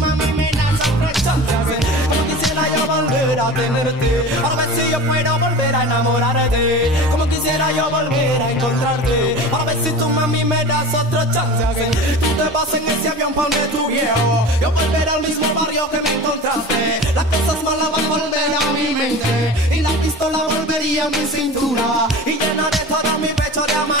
volver a ver si yo puedo volver a enamorarte. Como quisiera yo volver a encontrarte. Para ver si tú mami me das otra chance. Tú te vas en ese avión pa' donde tu viejo Yo volveré al mismo barrio que me encontraste. Las cosas malas van a volver a mi mente. Y la pistola volvería a mi cintura. Y llenaré todo mi pecho de amargura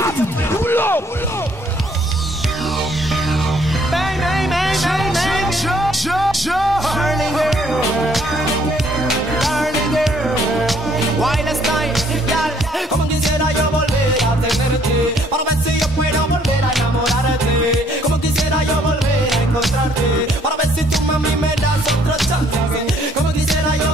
tenerte Bang,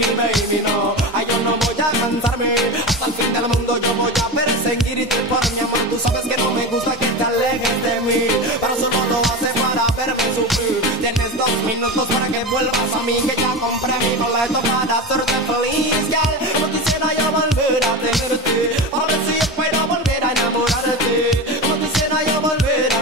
mi baby, no. Ay, yo no voy a cansarme, hasta el fin del mundo yo voy a perseguirte por mi amor. Tú sabes que no me gusta que te alejes de mí, pero solo lo haces para verme sufrir. Tienes dos minutos para que vuelvas a mí, que ya compré mi boleto para hacerte feliz, gal. No quisiera yo volver a tenerte, a ver si puedo volver a enamorarte. No quisiera yo volver a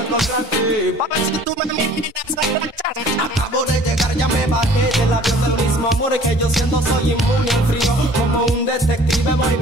encontrarte,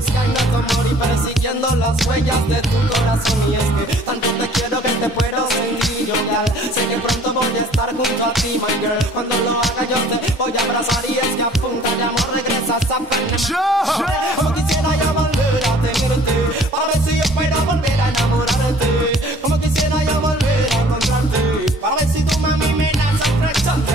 buscando amor y persiguiendo las huellas de tu corazón. Y es que tanto te quiero que te puedo sentir gal. Sé que pronto voy a estar junto a ti, my girl. Cuando lo haga yo te voy a abrazar y es que a punta de amor regresas a Panamá.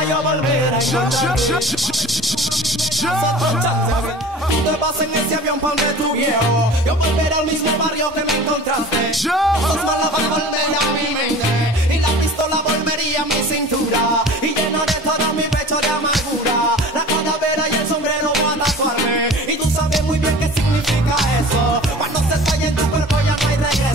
Quisiera yo volver a. Tú te vas en ese avión pa' donde tu viejo Yo volveré al mismo barrio que me encontraste. Cosas malas van a volver a mi mente. Y la pistola volvería a mi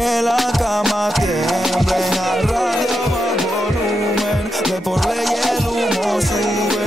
que la cama tiembla en la radio más volumen, que por ley el humo sube.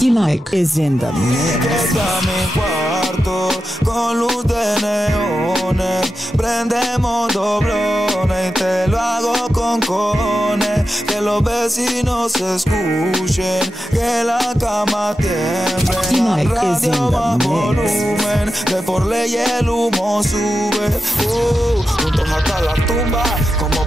Unite is in the mix. Mi cuarto con luz de neones. Prendemos doblones y te lo hago con cojones. Que los vecinos escuchen que la cama tiembla. En la radio mix. volumen, que por ley el humo sube. Uh, juntos hasta la tumba, como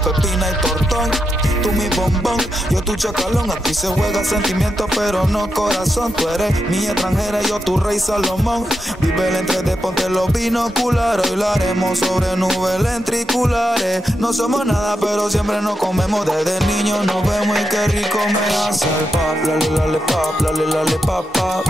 pepina y tortón. Tú mi bombón, yo tu chacalón. Aquí se juega sentimiento, pero no corazón. Tú eres mi extranjera, yo tu rey Salomón. Vive el entre de ponte los binoculares. Hoy lo haremos sobre nubes lentriculares. No somos nada, pero siempre nos comemos. Desde niños nos vemos y qué rico me hace el pap. Lale, lale, pap, lale, lale, pap, pap.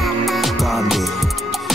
Candy,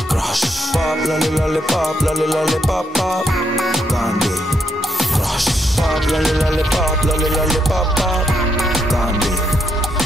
crush. Pop, lolly, lollipop, lolly, lollipop, pop. Candy Crush. Pop, lolly, lollipop, lolly, lollipop, pop. Candy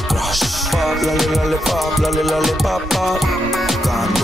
Crush. Pop, lolly, lollipop, lolly, lollipop, pop. Candy.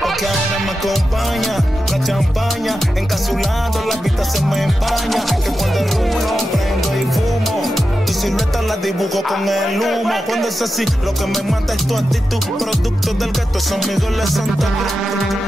Porque ahora me acompaña la champaña, encapsulando la vista se me empaña. Que cuando el rulo prendo y fumo, tu silueta la dibujo con el humo. Cuando es así, lo que me mata es tu actitud, producto del gato, son mis goles Santa Cruz.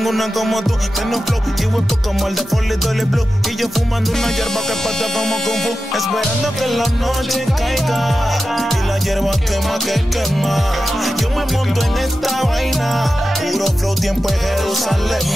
Ninguna como tú, tengo flow y huepo como el de Foley Dolly Blue, y yo fumando una hierba que pata como Kung Fu, esperando que la noche caiga, y la hierba quema que quema, yo me monto en esta vaina, puro flow, tiempo en Jerusalén,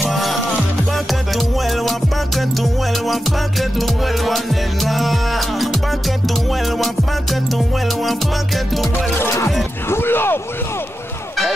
pa' que tú vuelvas, pa' que tú vuelvas, pa' que tú vuelvas, nena, pa' que tú vuelvas, pa' que tú vuelvas, pa' que tú vuelvas, nena.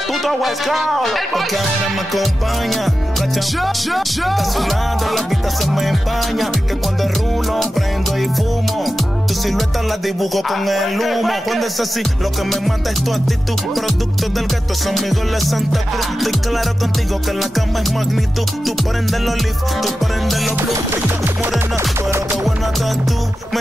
Puto West Coast. Porque ahora me acompaña la champaña. Está la vista se me empaña. Que cuando el rulo prendo y fumo. Tu silueta la dibujo con el humo. Cuando es así, lo que me mata es tu actitud. Producto del gato, son mis goles Santa Cruz. Estoy claro contigo que en la cama es magnitud. Tú prendes los leaf, tú prendes los blue. Rica, morena, pero qué buena estás tú. Me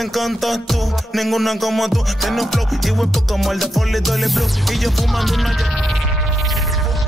encantas tú, ninguna como tú. Tienes un flow y huepo como el de Foley Dolly Blue. Y yo fumando una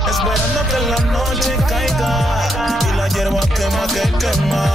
Esperando que la noche caiga y la hierba quema que quema.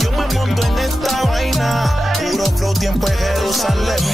Yo me monto en esta vaina, puro flow tiempo en Jerusalén.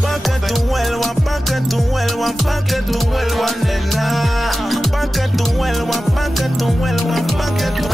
Pa' que tú vuelvas, pa' que tú vuelvas, pa' que tú vuelvas, nena. Pa' que tú vuelvas, pa' que tú vuelvas, pa' que tú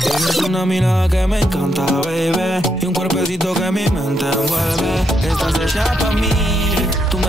Tienes una mirada que me encanta, baby Y un cuerpecito que mi mente envuelve Estás hecha pa' mí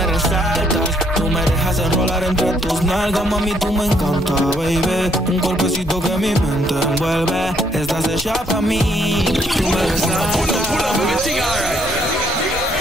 me resaltas Tú me dejas enrolar entre tus nalgas Mami, tú me encanta, baby. Un cuerpecito que mi mente envuelve Estás hecha pa' mí. Tú me resaltas.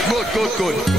Good, good, good.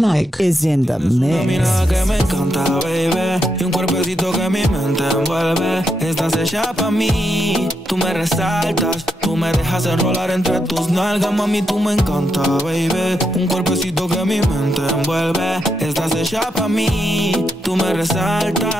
E-like is in the mix. mirada que me encanta, baby Y un cuerpecito que mi mente envuelve. Estás hecha pa' mí Tú me resaltas Tú me dejas enrolar entre tus nalgas Mami, tú me encanta, baby. Un cuerpecito que mi mente envuelve. Estás hecha pa' mí Tú me resaltas.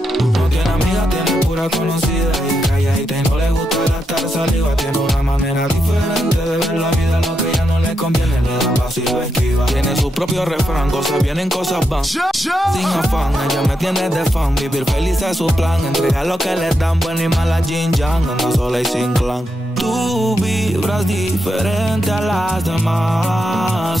No tiene amiga, tiene pura conocida Y calladita y no le gusta gastar saliva Tiene una manera diferente de ver la vida Lo que ya no le conviene le lo esquiva. Tiene su propio refrán, cosas vienen, cosas van. Sin afán, ella me tiene de fan. Vivir feliz es su plan. Entregar lo que le dan, buena y mala Jin Yang. Anda sola y sin clan. Tú vibras diferente a las demás.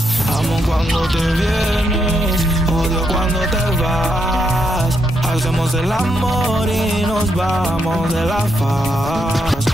Amo cuando te vienes Odio cuando te vas. Hacemos el amor y nos vamos de la faz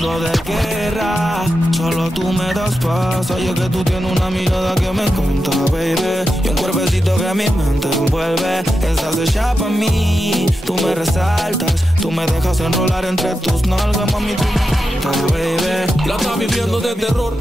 mundo de guerra. Solo tú me das paz. Oye que tú tienes una mirada que me encanta, baby. Y un cuerpecito que mi mente envuelve. Estás hecha pa' mí. Tú me resaltas. Tú me dejas enrolar entre tus nalgas Mami, tú baby. La está viviendo de terror.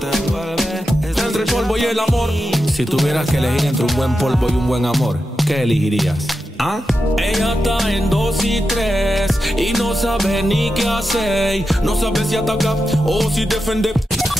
Entre el polvo y el amor. Si tuvieras que elegir entre un buen polvo y un buen amor, ¿qué elegirías? ¿Ah? Ella está en dos y tres Y no sabe ni qué hacer No sabe si atacar o si defender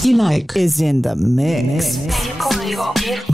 E-like is in the mix.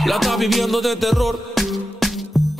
La está viviendo de terror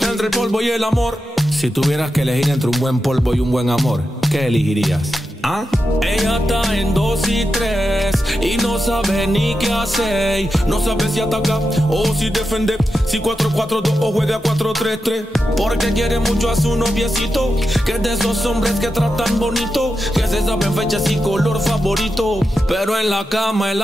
Entre el polvo y el amor Si tuvieras que elegir entre un buen polvo y un buen amor, ¿qué elegirías? ¿Ah? Ella está en dos y tres Y no sabe ni qué hacer. No sabe si atacar o si defender Si 4-4-2 o juega 4-3-3 Porque quiere mucho a su noviecito Que es de esos hombres que tratan bonito Que se saben fechas y color favorito. Pero en la cama él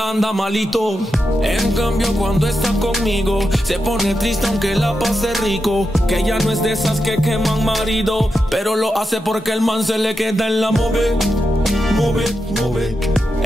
anda malito. En cambio cuando está conmigo Se pone triste aunque la pase rico. Que ella no es de esas que queman marido Pero lo hace porque el man se le queda en la move Move, move.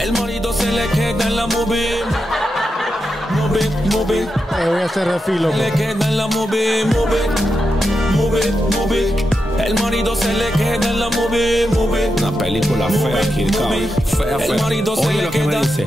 El marido se le queda en la move. Move, move. Eh, voy a hacer refilo. Se le queda en la move, move. Move, move. El marido se le queda en la move, move. Una película fea, Kid Cudi. Fea, El fea. marido se Oye le lo que me queda. dice.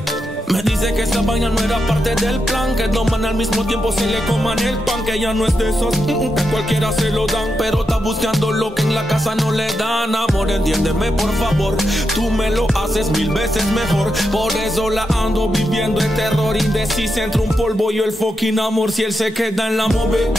Me dice que esa vaina no era parte del plan, que dos man al mismo tiempo se le coman el pan, que ella no es de esos, mm, mm, que cualquiera se lo dan, pero está buscando lo que en la casa no le dan. Amor, entiéndeme por favor, tú me lo haces mil veces mejor, por eso la ando viviendo el terror indecisa entre un polvo y el fucking amor, si él se queda en la move,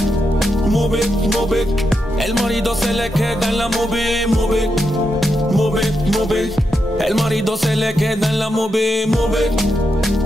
move, move, el marido se le queda en la move, move, move, move. El marido se le queda en la move, move,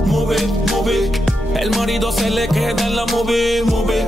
move, move. El marido se le queda en la move, move,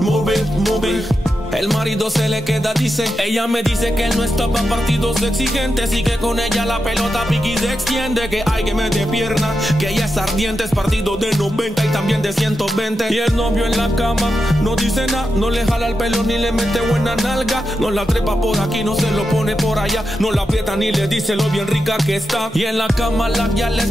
move, move. El marido se le queda, dice. Ella me dice que él no está para partidos exigentes y que con ella la pelota piqui se extiende. Que hay que meter pierna, que ella es ardiente, es partido de 90 y también de 120. Y el novio en la cama no dice nada, no le jala el pelo ni le mete buena nalga. No la trepa por aquí, no se lo pone por allá. No la aprieta ni le dice lo bien rica que está. Y en la cama la ya les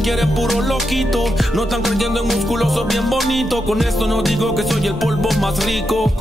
quieren puro loquito. No están creyendo en musculoso bien bonito. Con esto no digo que soy el polvo más rico.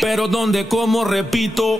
Pero donde como repito,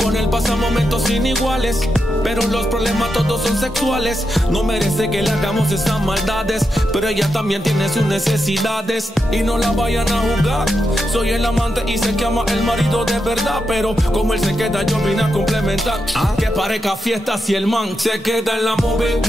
con él pasa momentos sin iguales. Pero los problemas todos son sexuales. No merece que le hagamos esas maldades. Pero ella también tiene sus necesidades. Y no la vayan a jugar. Soy el amante y sé que ama el marido de verdad. Pero como él se queda, yo vine a complementar. Que parezca fiesta si el man se queda en la move.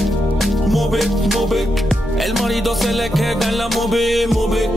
Move, move. El marido se le queda en la move, move.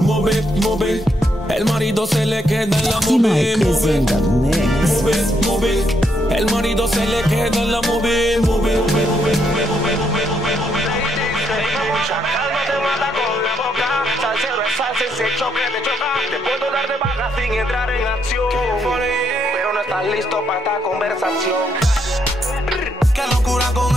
Move, move. El marido se le queda en la the mix. Move, move. El marido se le queda en la move, move, move. Mucha calma te mata con la boca. Salsero es salsa y se choque te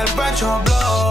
el pecho, blow.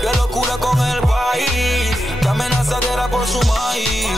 Qué locura con el boy. Qué amenazadera por su maíz.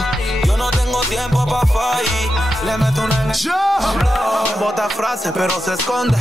Yo no tengo tiempo pa' fight. Le meto una en el blow. Bota frase, pero se esconde.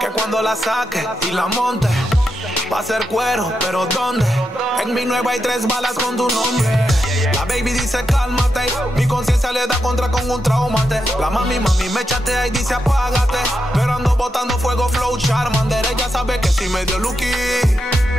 Que cuando la saque y la monte. Va a ser cuero, pero ¿dónde? En mi nueva hay tres balas con tu nombre. Baby dice cálmate, mi conciencia le da contra con un traumate. La mami, mami me chatea y dice apágate. Pero ando botando fuego, flow, Charmander. Ella sabe que sí me dio lucky.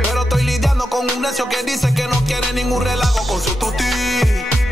Pero estoy lidiando con un necio que dice que no quiere ningún relajo con su tuti.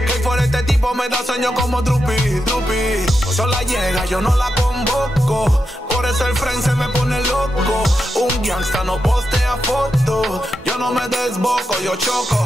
Que por este tipo me da sueño como Drupi, Drupi. Sola llega, yo no la convoco. Eso el friend se me pone loco. Un gangsta no postea foto. Yo no me desboco, yo choco.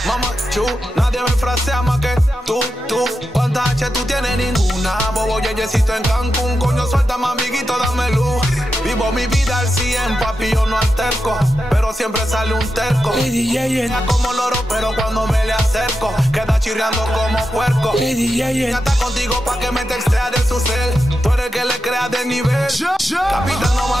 Mamá, chu, nadie me frasea más que tú, tú. ¿Cuántas H tú tienes? Ninguna. Bobo, yeyecito en Cancún. Coño, suelta, amiguito, dame luz. Vivo mi vida al 100, papi, yo no alterco. Pero siempre sale un terco. Ella como loro, pero cuando me le acerco, queda chirriando como puerco. Ya está contigo pa' que me textea de su cel. Tú eres que le creas de nivel. Capitán no va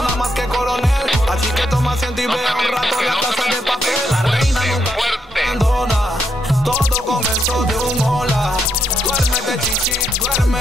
nada más que coronel. Así que toma asiento y vea un rato la taza de papel. La reina nunca abandona. Todo comenzó de un hola. Duérmete, chichi, duerme.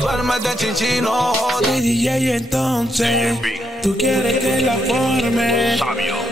Duérmete, chichi, no jodas. Hey DJ entonces, tú quieres que la forme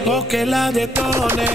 o que la detone.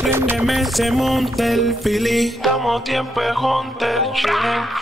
Préndeme ese monte el fili. Damos tiempo de hunter.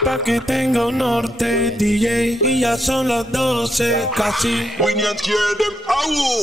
Pa' que tenga un norte, DJ. Y ya son las 12, casi.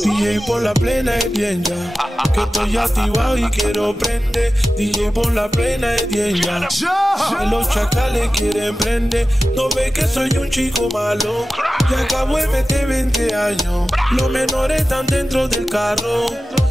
DJ por la plena es bien ya. Que estoy activado y quiero prender. DJ por la plena es bien ya. Que los chacales quieren prender. No que soy un chico malo. Y acabo de meter 20 años. Los menores están dentro del carro.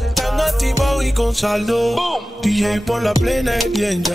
Están activados y con saldo. DJ por la plena es bien ya.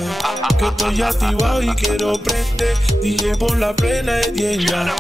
Que estoy activado y quiero prender. DJ por la plena es bien ya.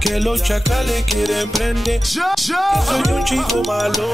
Que los chacales quieren prender. Que soy un chico malo.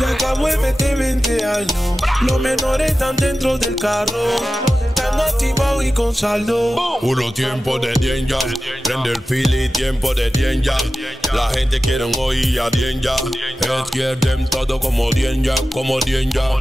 Y acabo de meter 20 años. Los menores están dentro del carro. Están activados y con saldo. Puro tiempo de dienja, prende el fili, tiempo de dienja. La gente quiere oír a dienja. Es quieren todo como dienja, como dienja.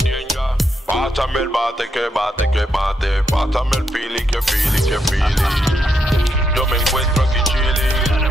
Pásame el bate, que bate, que bate. Pásame el fili, que fili, que fili. Yo me encuentro aquí chilling.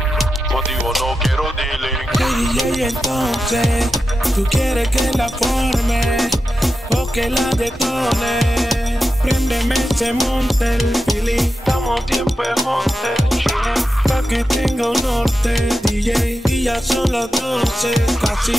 Contigo no quiero dealing. Hey, DJ, entonces, tú quieres que la forme o que la detone. Préndeme ese monter, Philly. Estamos tiempo en monter, chile. Pa' que tenga un norte, DJ. Y ya son las 12 casi.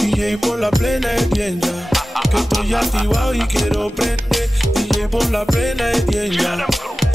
DJ por la plena entienda. Que estoy activado y quiero prender. DJ por la plena entienda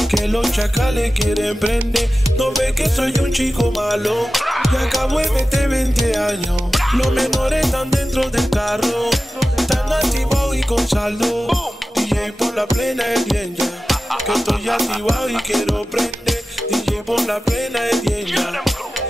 que los chacales quieren prender. No ve que soy un chico malo. Ya acabo de meter 20 años. Los menores están dentro del carro. Están activados y con saldo. DJ por la plena es bien ya. Que estoy activado y quiero prender. DJ por la plena es bien ya.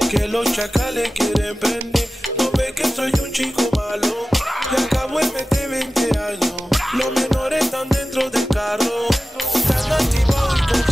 Que los chacales quieren prender. No ve que soy un chico malo. Ya acabo de meter 20 años. Los menores están dentro del carro. Están activados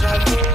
International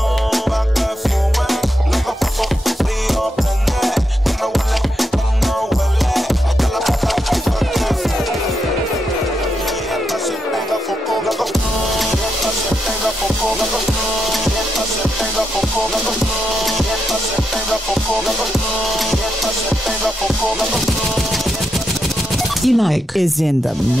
in the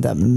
them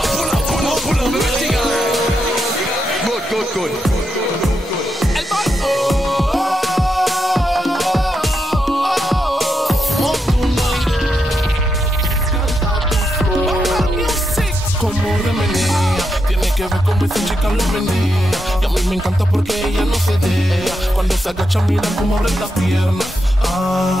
se agacha, mira cómo abre las piernas. Ah,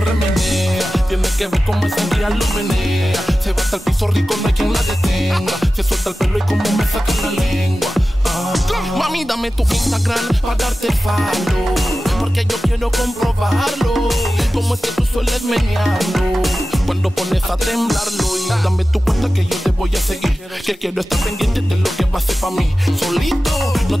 remenea. Tiene que ver cómo esa guía lo menea. Se va hasta el piso rico, no hay quien la detenga. Se suelta el pelo y como me saca la lengua. Ah, mami, dame tu Instagram para darte follow. Porque yo quiero comprobarlo. Cómo es que tú sueles menearlo. Cuando pones a temblarlo y dame tu cuenta que yo te voy a seguir. Que quiero estar pendiente de lo que va a ser para mí. Solito, no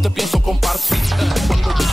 te pienso compartir.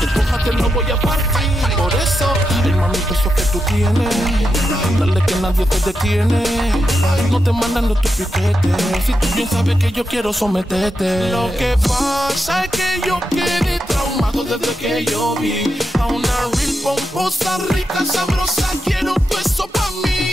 Cuando yo te coja, te lo voy a partir. Por eso, el mamito, eso que tú tienes. Dale que nadie te detiene. No te mandan los tus piquetes. Si tú bien sabes que yo quiero someterte. Lo que pasa es que yo quedé traumado desde que yo vi a una real pomposa, rica, sabrosa. Quiero todo eso pa' mí.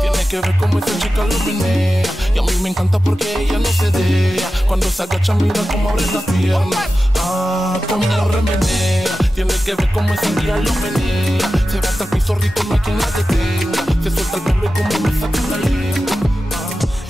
Tiene que ver cómo esa chica lo menea. Y a mí me encanta porque ella no se deja. Cuando se agacha, mira cómo abre las piernas. Ah, como remenea. Tiene que ver cómo esa guía lo menea. Se va hasta el piso rico, no hay quien la detenga. Se suelta el pelo y como me saca la lengua.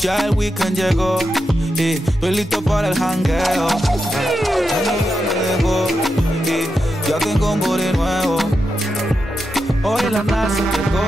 Ya el weekend llegó y estoy listo para el jangueo. La ya tengo un body nuevo. Hoy la NASA llegó.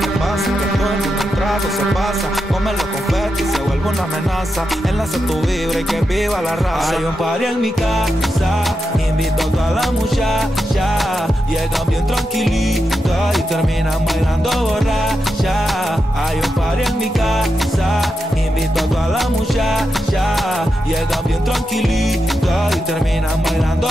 ¿Qué pasa? Todo el mundo en trago se pasa. Come los confetis se vuelve una amenaza. Enlace tu vibra y que viva la raza. Hay un party en mi casa. Invito a toda la muchacha. Llegan bien tranquilitas y terminan bailando borracha. Hay un party en mi casa. Invito a toda la muchacha. Llegan bien tranquilitas y terminan bailando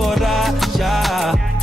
borracha.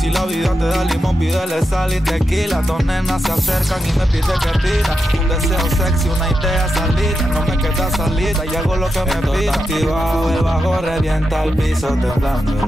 Si la vida te da limón, pídele sal y tequila. Dos nenas se acercan y me pide que pida. Un deseo sexy, una idea salida. No me queda salida y hago lo que me pida. activado, el bajo revienta el piso temblando.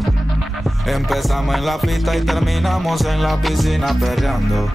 Empezamos en la pista y terminamos en la piscina perreando.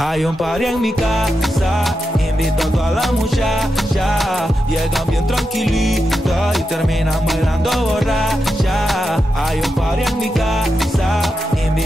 Hay un party en mi casa, invito a toda la muchacha. Llegan bien tranquilitas y terminan bailando borracha. Hay un party en mi casa,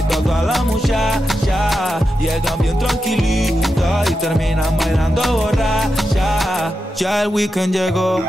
invito a la muchacha. Llegan bien tranquilitas y terminan bailando borracha. Ya el weekend llegó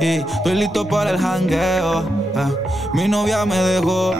y estoy listo para el jangueo. Eh, Mi novia me dejó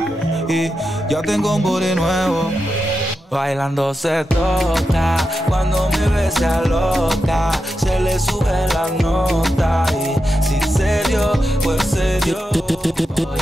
y ya tengo un body nuevo. Bailando se toca, cuando me ve se loca, se le sube la nota y si se dio, pues se dio.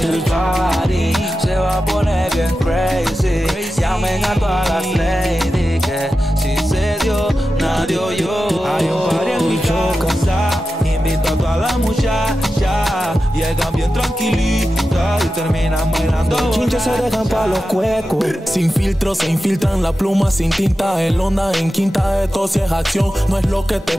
El party se va a poner bien crazy, llamen a todas las ladies que si se dio, nadie oyó. Hay un party en mi casa, invito a toda la muchacha, llegan bien tranquilitas y terminan bailando. Los chinches se dejan pa' los cuecos. Sin filtro se infiltran la pluma sin tinta. El onda en quinta, esto si es acción. No es lo que te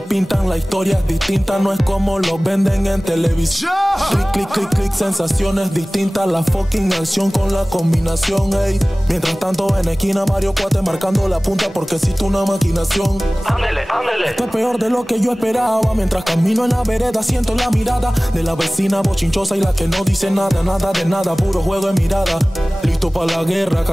pintan, la historia es distinta. No es como lo venden en televisión. Clic, clic, clic, clic, sensaciones distintas. La fucking acción con la combinación, ey. Mientras tanto en esquina Mario Cuate marcando la punta porque existe una maquinación. Ándele, ándele. Esto es peor de lo que yo esperaba. Mientras camino en la vereda, siento la mirada de la vecina y la que no dice nada, nada de nada, puro juego de mirada. Listo para la guerra que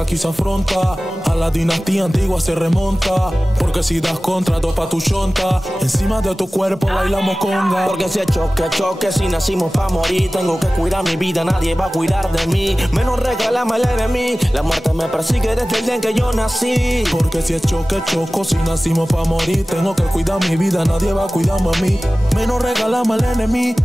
aquí se afronta. A la dinastía antigua se remonta. Porque si das contra, dos pa' tu chonta. Encima de tu cuerpo bailamos conga. Porque si es choque, choque, si nacimos pa' morir Tengo que cuidar mi vida, nadie va a cuidar de mí Menos regálame el enemigo La muerte me persigue desde el día en que yo nací Porque si es choque, choco, si nacimos pa' morir Tengo que cuidar mi vida, nadie va a cuidarme a mí Menos regalame al enemigo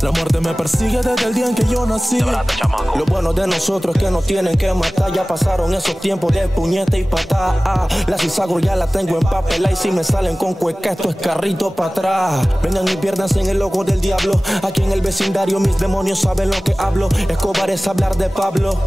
La muerte me persigue desde el día en que yo nací. Lo bueno de nosotros es que nos tienen que matar Ya pasaron esos tiempos de puñete y patada. La cizago ya la tengo en papel Y si me salen con cueca esto es carrito para atrás. Vengan y piérdanse en el ojo del diablo. Aquí en el vecindario mis demonios saben lo que hablo. Escobar es hablar de Pablo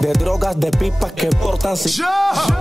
de drogas, de pipas que portan si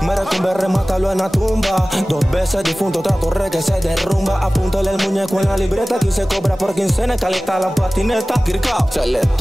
Mira ver, remátalo en la tumba. Dos veces difunto, trato re que se derrumba. Apúntale el muñeco en la libreta Que se cobra por quincena, caleta la patineta Kirkao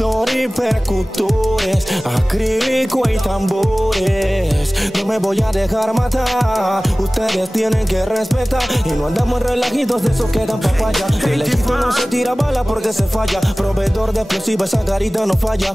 Selector y percutores Acrílico y tambores No me voy a dejar mata. Ustedes tienen que respetar y no andamos relajitos de esos que dan papaya. El equipo no se tira bala porque se falla. Proveedor de explosivos, esa carita no falla.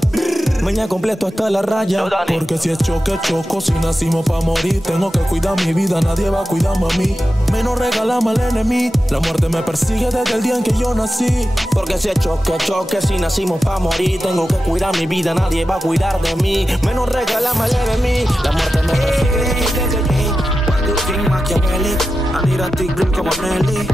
Meña completo hasta la raya. Porque si es choque, choco, si nacimos pa' morir Tengo que cuidar mi vida, nadie va a cuidarme a mí Menos regalamos al enemigo La muerte me persigue desde el día en que yo nací Porque si es choque, choque, si nacimos pa' morir Tengo que cuidar mi vida, nadie va a cuidar de mí. Menos regalamos al enemigo La muerte me persigue desde Cuando King Machiavelli I a thick como Nelly.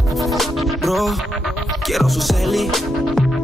Bro, quiero su celi.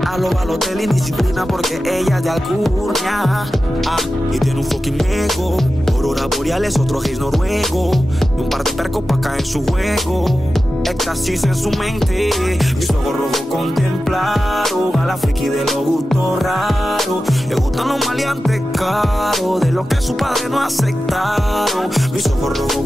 A lo Balotelli, disciplina porque ella es de Alcurnia. Ah, y tiene un fucking ego. Aurora boreales, otro gays noruego. Y un par de percos pa' caer en su juego Éxtasis en su mente. Mis ojos rojos contemplaron A la friki de los gustos raros. Le gustan los maleantes caros De lo que su padre no aceptaron. Mis ojos rojos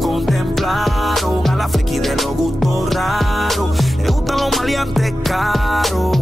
contemplaron A la friki de los gustos raros. Le gustan los maleantes caros.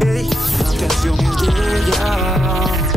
La atención es de ella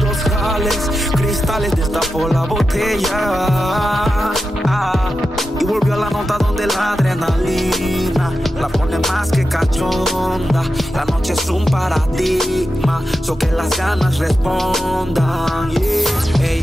Dos jales, cristales destapó la botella Ah, y volvió a la nota donde la adrenalina la pone más que cachonda. La noche es un paradigma, so que las ganas respondan. Yeah, ey,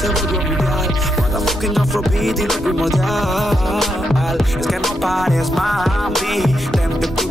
se volvió mundial. Motherfucking afrobeat y lo primordial. Es que no pares, mami.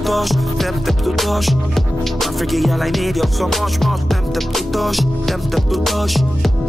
Tempted to touch, tempted to touch. My freaky girl, I need you so much more. Tempted to touch, tempted to touch.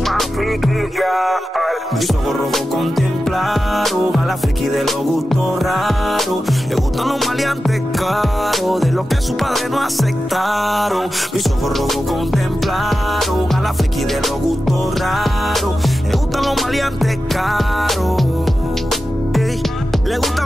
My freaky girl. Mis ojos rojos contemplaron a la friki de los gustos raros. Le gustan los maleantes caros, de lo que su padre no aceptaron. Mis ojos rojos contemplaron a la friki de los gustos raros. Le gustan los maleantes caros. Ey, Le gustan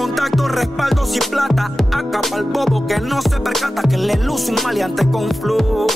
contacto, respaldos y plata. Acapa el bobo que no se percata que le luce un maleante con flow.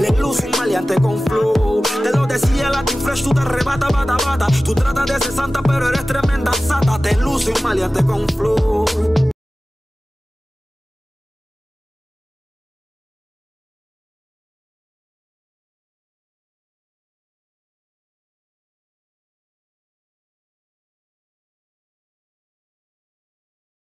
Le luce un maleante con flow. Te lo decía Latin Fresh, tú te arrebata, bata, bata. Tú tratas de ser santa, pero eres tremenda sata. Te luce un maleante con flow.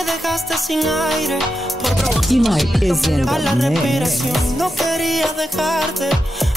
Me dejaste sin aire por in a la respiración. No quería dejarte,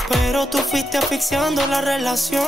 pero tú fuiste asfixiando la relación.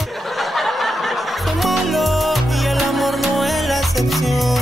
Fue malo y el amor no es la excepción.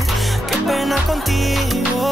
Qué pena contigo,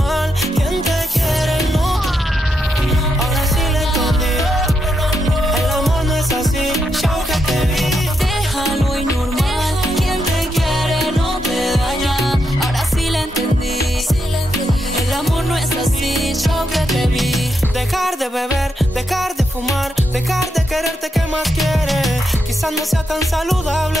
No sea tan saludable.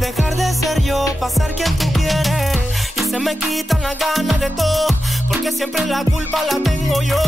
Dejar de ser yo, pasar quien tú quieres. Y se me quitan las ganas de todo, porque siempre la culpa la tengo yo.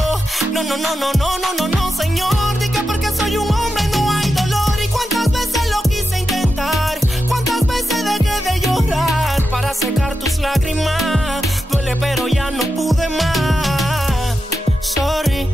No, no, no, no, no, no, no, no, señor. Di que porque soy un hombre no hay dolor. ¿Y cuántas veces lo quise intentar? ¿Cuántas veces dejé de llorar para secar tus lágrimas? Duele, pero ya no pude más. Sorry.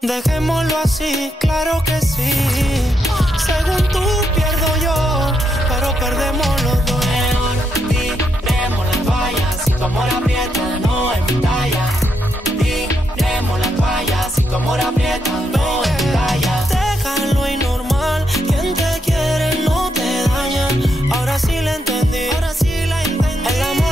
Dejémoslo así, claro que sí. Según tú perdemos los dos. Tiremos la toalla si tu amor aprieta, no es mi talla. Tiremos la toalla si tu amor aprieta,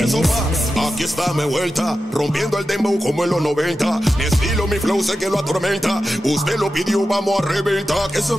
Eso va, aquí está mi vuelta, rompiendo el dembow como en los 90. Mi estilo, mi flow sé que lo atormenta. Usted lo pidió, vamos a reventar. Se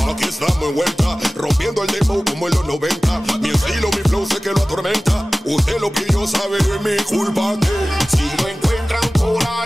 va, aquí estamos en vuelta, rompiendo el dembow como en los 90. Mi estilo, mi flow sé que lo atormenta. Usted lo pidió, sabe de mi culpa si lo encuentran por ahí.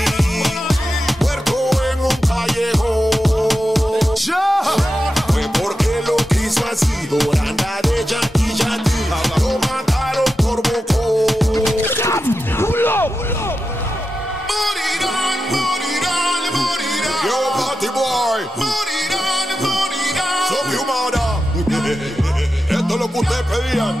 Es ustedes pedían.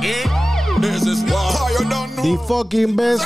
This is why you don't know. The fucking best.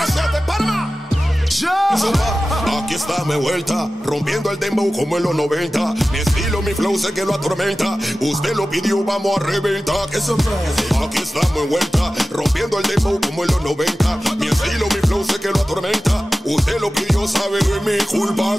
Aquí está mi vuelta, rompiendo el dembow como en los 90. Mi estilo, mi flow sé que lo atormenta. Usted lo pidió, vamos a reventar. Aquí estamos en vuelta, rompiendo el dembow como en los 90. Mi estilo, mi flow sé que lo atormenta. Usted lo pidió, sabe de mi culpa.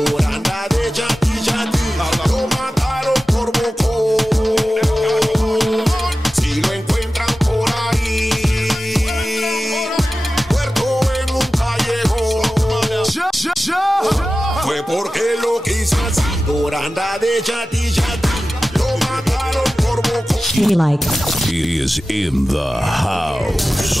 Is in the house.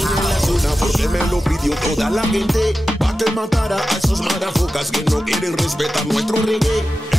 porque me lo pidió toda la gente Pa' que matara a esos marafocas que no quieren respetar nuestro reggae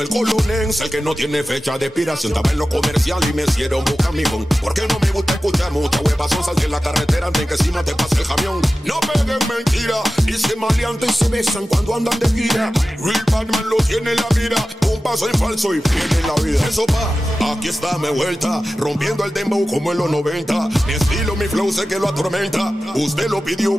el colonense, el que no tiene fecha de expiración. Estaba en lo comercial y me hicieron buscar mi phone. Porque no me gusta escuchar mucha huevazón Salte en la carretera antes que encima te pase el camión. No peguen mentira y se maleantes y se besan cuando andan de gira. Real Batman lo tiene en la mira paso falso y pierde la vida. Eso va, aquí está mi vuelta Rompiendo el dembow como en los 90 Mi estilo, mi flow sé que lo atormenta. Usted lo pidió,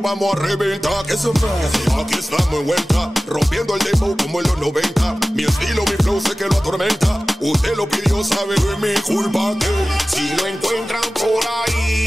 vamos a reventar. Que se va, aquí estamos en vuelta Rompiendo el dembow como en los 90 Mi estilo, mi flow sé que lo atormenta. Usted lo pidió, sabe de mi culpa que Si lo encuentran por ahí.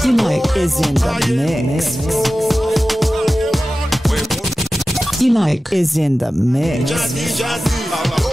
T-Like is in the mix. T-Like is in the mix. Jackie, Jackie,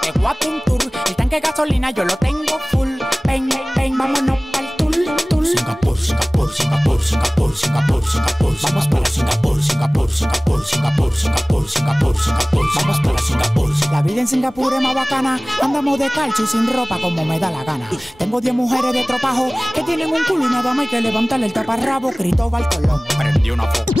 de gasolina yo lo tengo full. Ven, ven, vámonos al tour, tour. Singapur, Singapur, Singapur, Singapur, Singapur, Singapur. Vamos para Singapur, Singapur, Singapur, Singapur, Singapur, Singapur, Singapur. Vamos para Singapur. La vida en Singapur es más bacana. Andamos de calcio y sin ropa como me da la gana. Tengo 10 mujeres de tropajo que tienen un culo y nada más hay que levantarle el taparrabo. Cristóbal Colón. Prendió una foto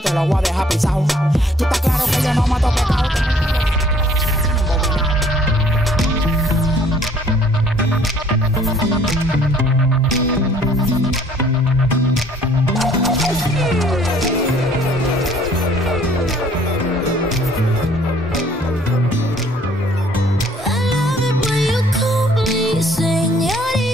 dedo en el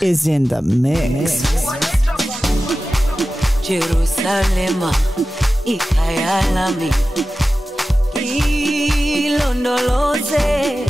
is in the mix. Jerusalema ikayalami ilondoloze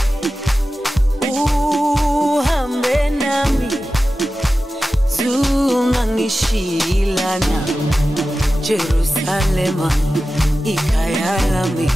uhambe nami zungangishilana Jerusalema ikayalami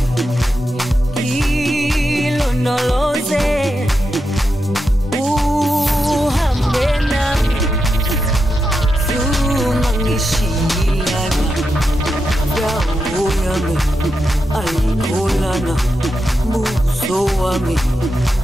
buso wami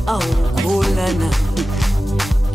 awukholana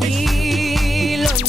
ilondoloze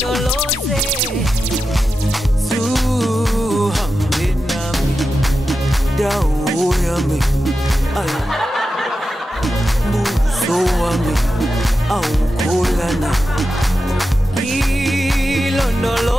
zuhambe nami dawo buso wami ilondoloze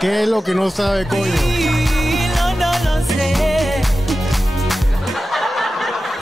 ¿Qué es lo que no sabe, coño? ilondoloze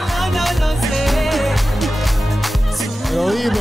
ilondoloze Pero dime.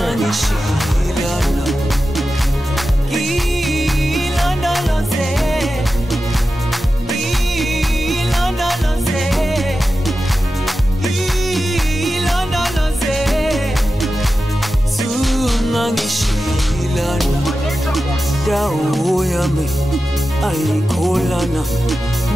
Ayikholana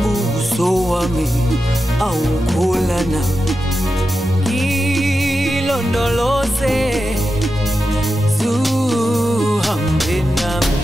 buso wami awukholana ilondoloze zuhambe nami.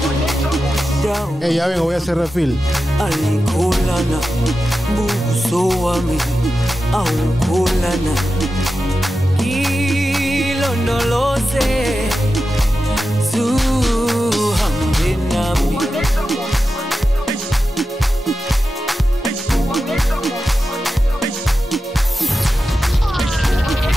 Dawo Ey, ya vengo, voy a hacer refil. ayikholana buso wami awukholana ilondoloze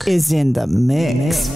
T-Like is in the mix.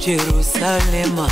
Jerusalema ikayalami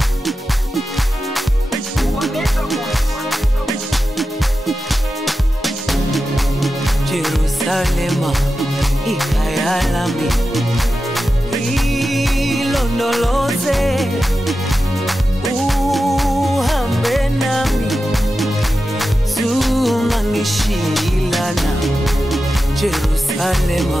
Jerusalema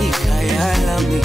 ikhaya lami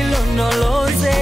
ilondoloze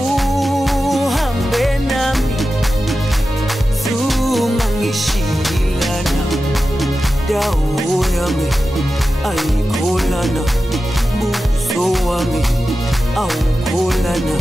uhambe nami. Zungangishilana dawo yami ayikholana buso wami awukholana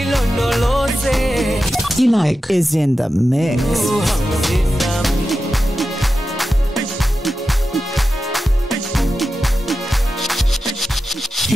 ilondoloze T-Like is in the mix.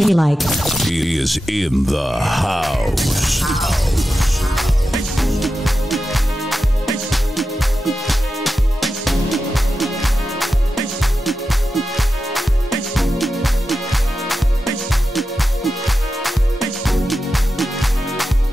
He is in the house.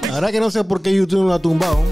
Verdad que no sé por qué YouTube no lo ha tumbado.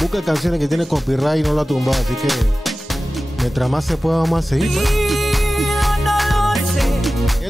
Busca canciones que tiene copyright y no lo ha tumbado. Así que mientras más se pueda, vamos a seguir.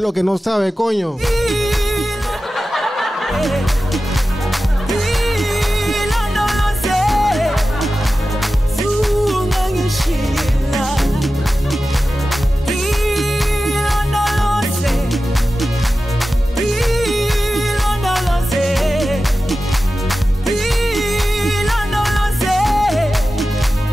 Pues. ¿Qué es lo que no sabe, coño?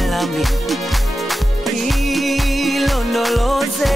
Lami ilondoloze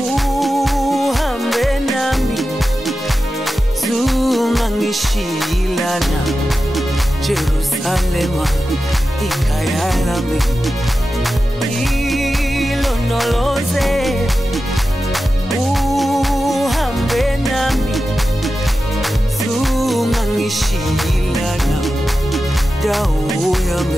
uhambe nami zungangishilana Jerusalema ikhaya lami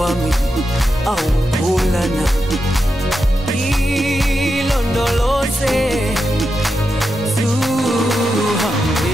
wami awukholana ilondoloze zuhambe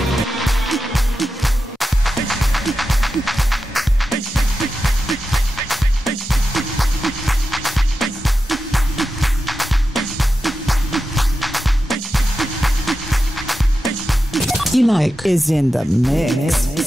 T-Like is in the mix.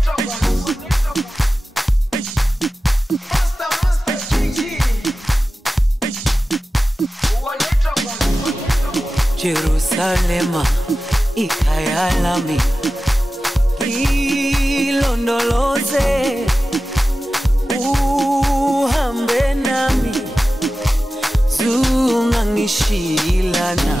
Zungangishilana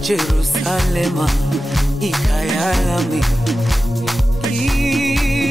Jerusalema ikhaya lami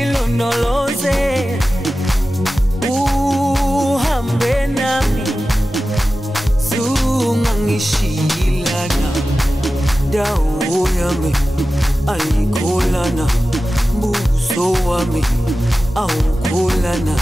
ilondoloze uhambe nami zungangishilana dawo yami ayikholana buso wami awukholana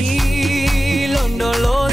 ilondoloze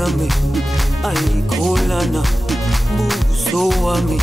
yami ayikholana buso wami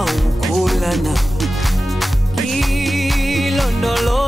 awukholana. Ilondoloze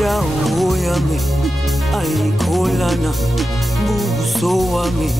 dawo yami ayikholana buso wami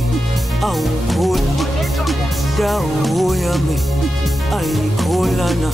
awukhola dawo yami ayikholana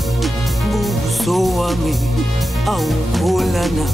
buso wami awukholana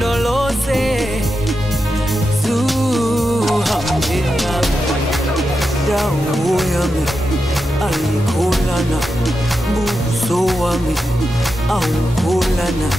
no lo sé. Zuhambena dawo yami ayikholana buso wami awukholana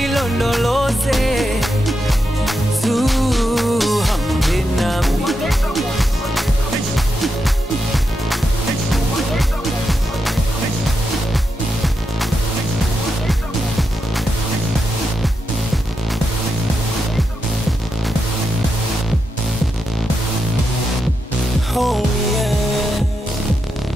ilondoloze. Zuhambe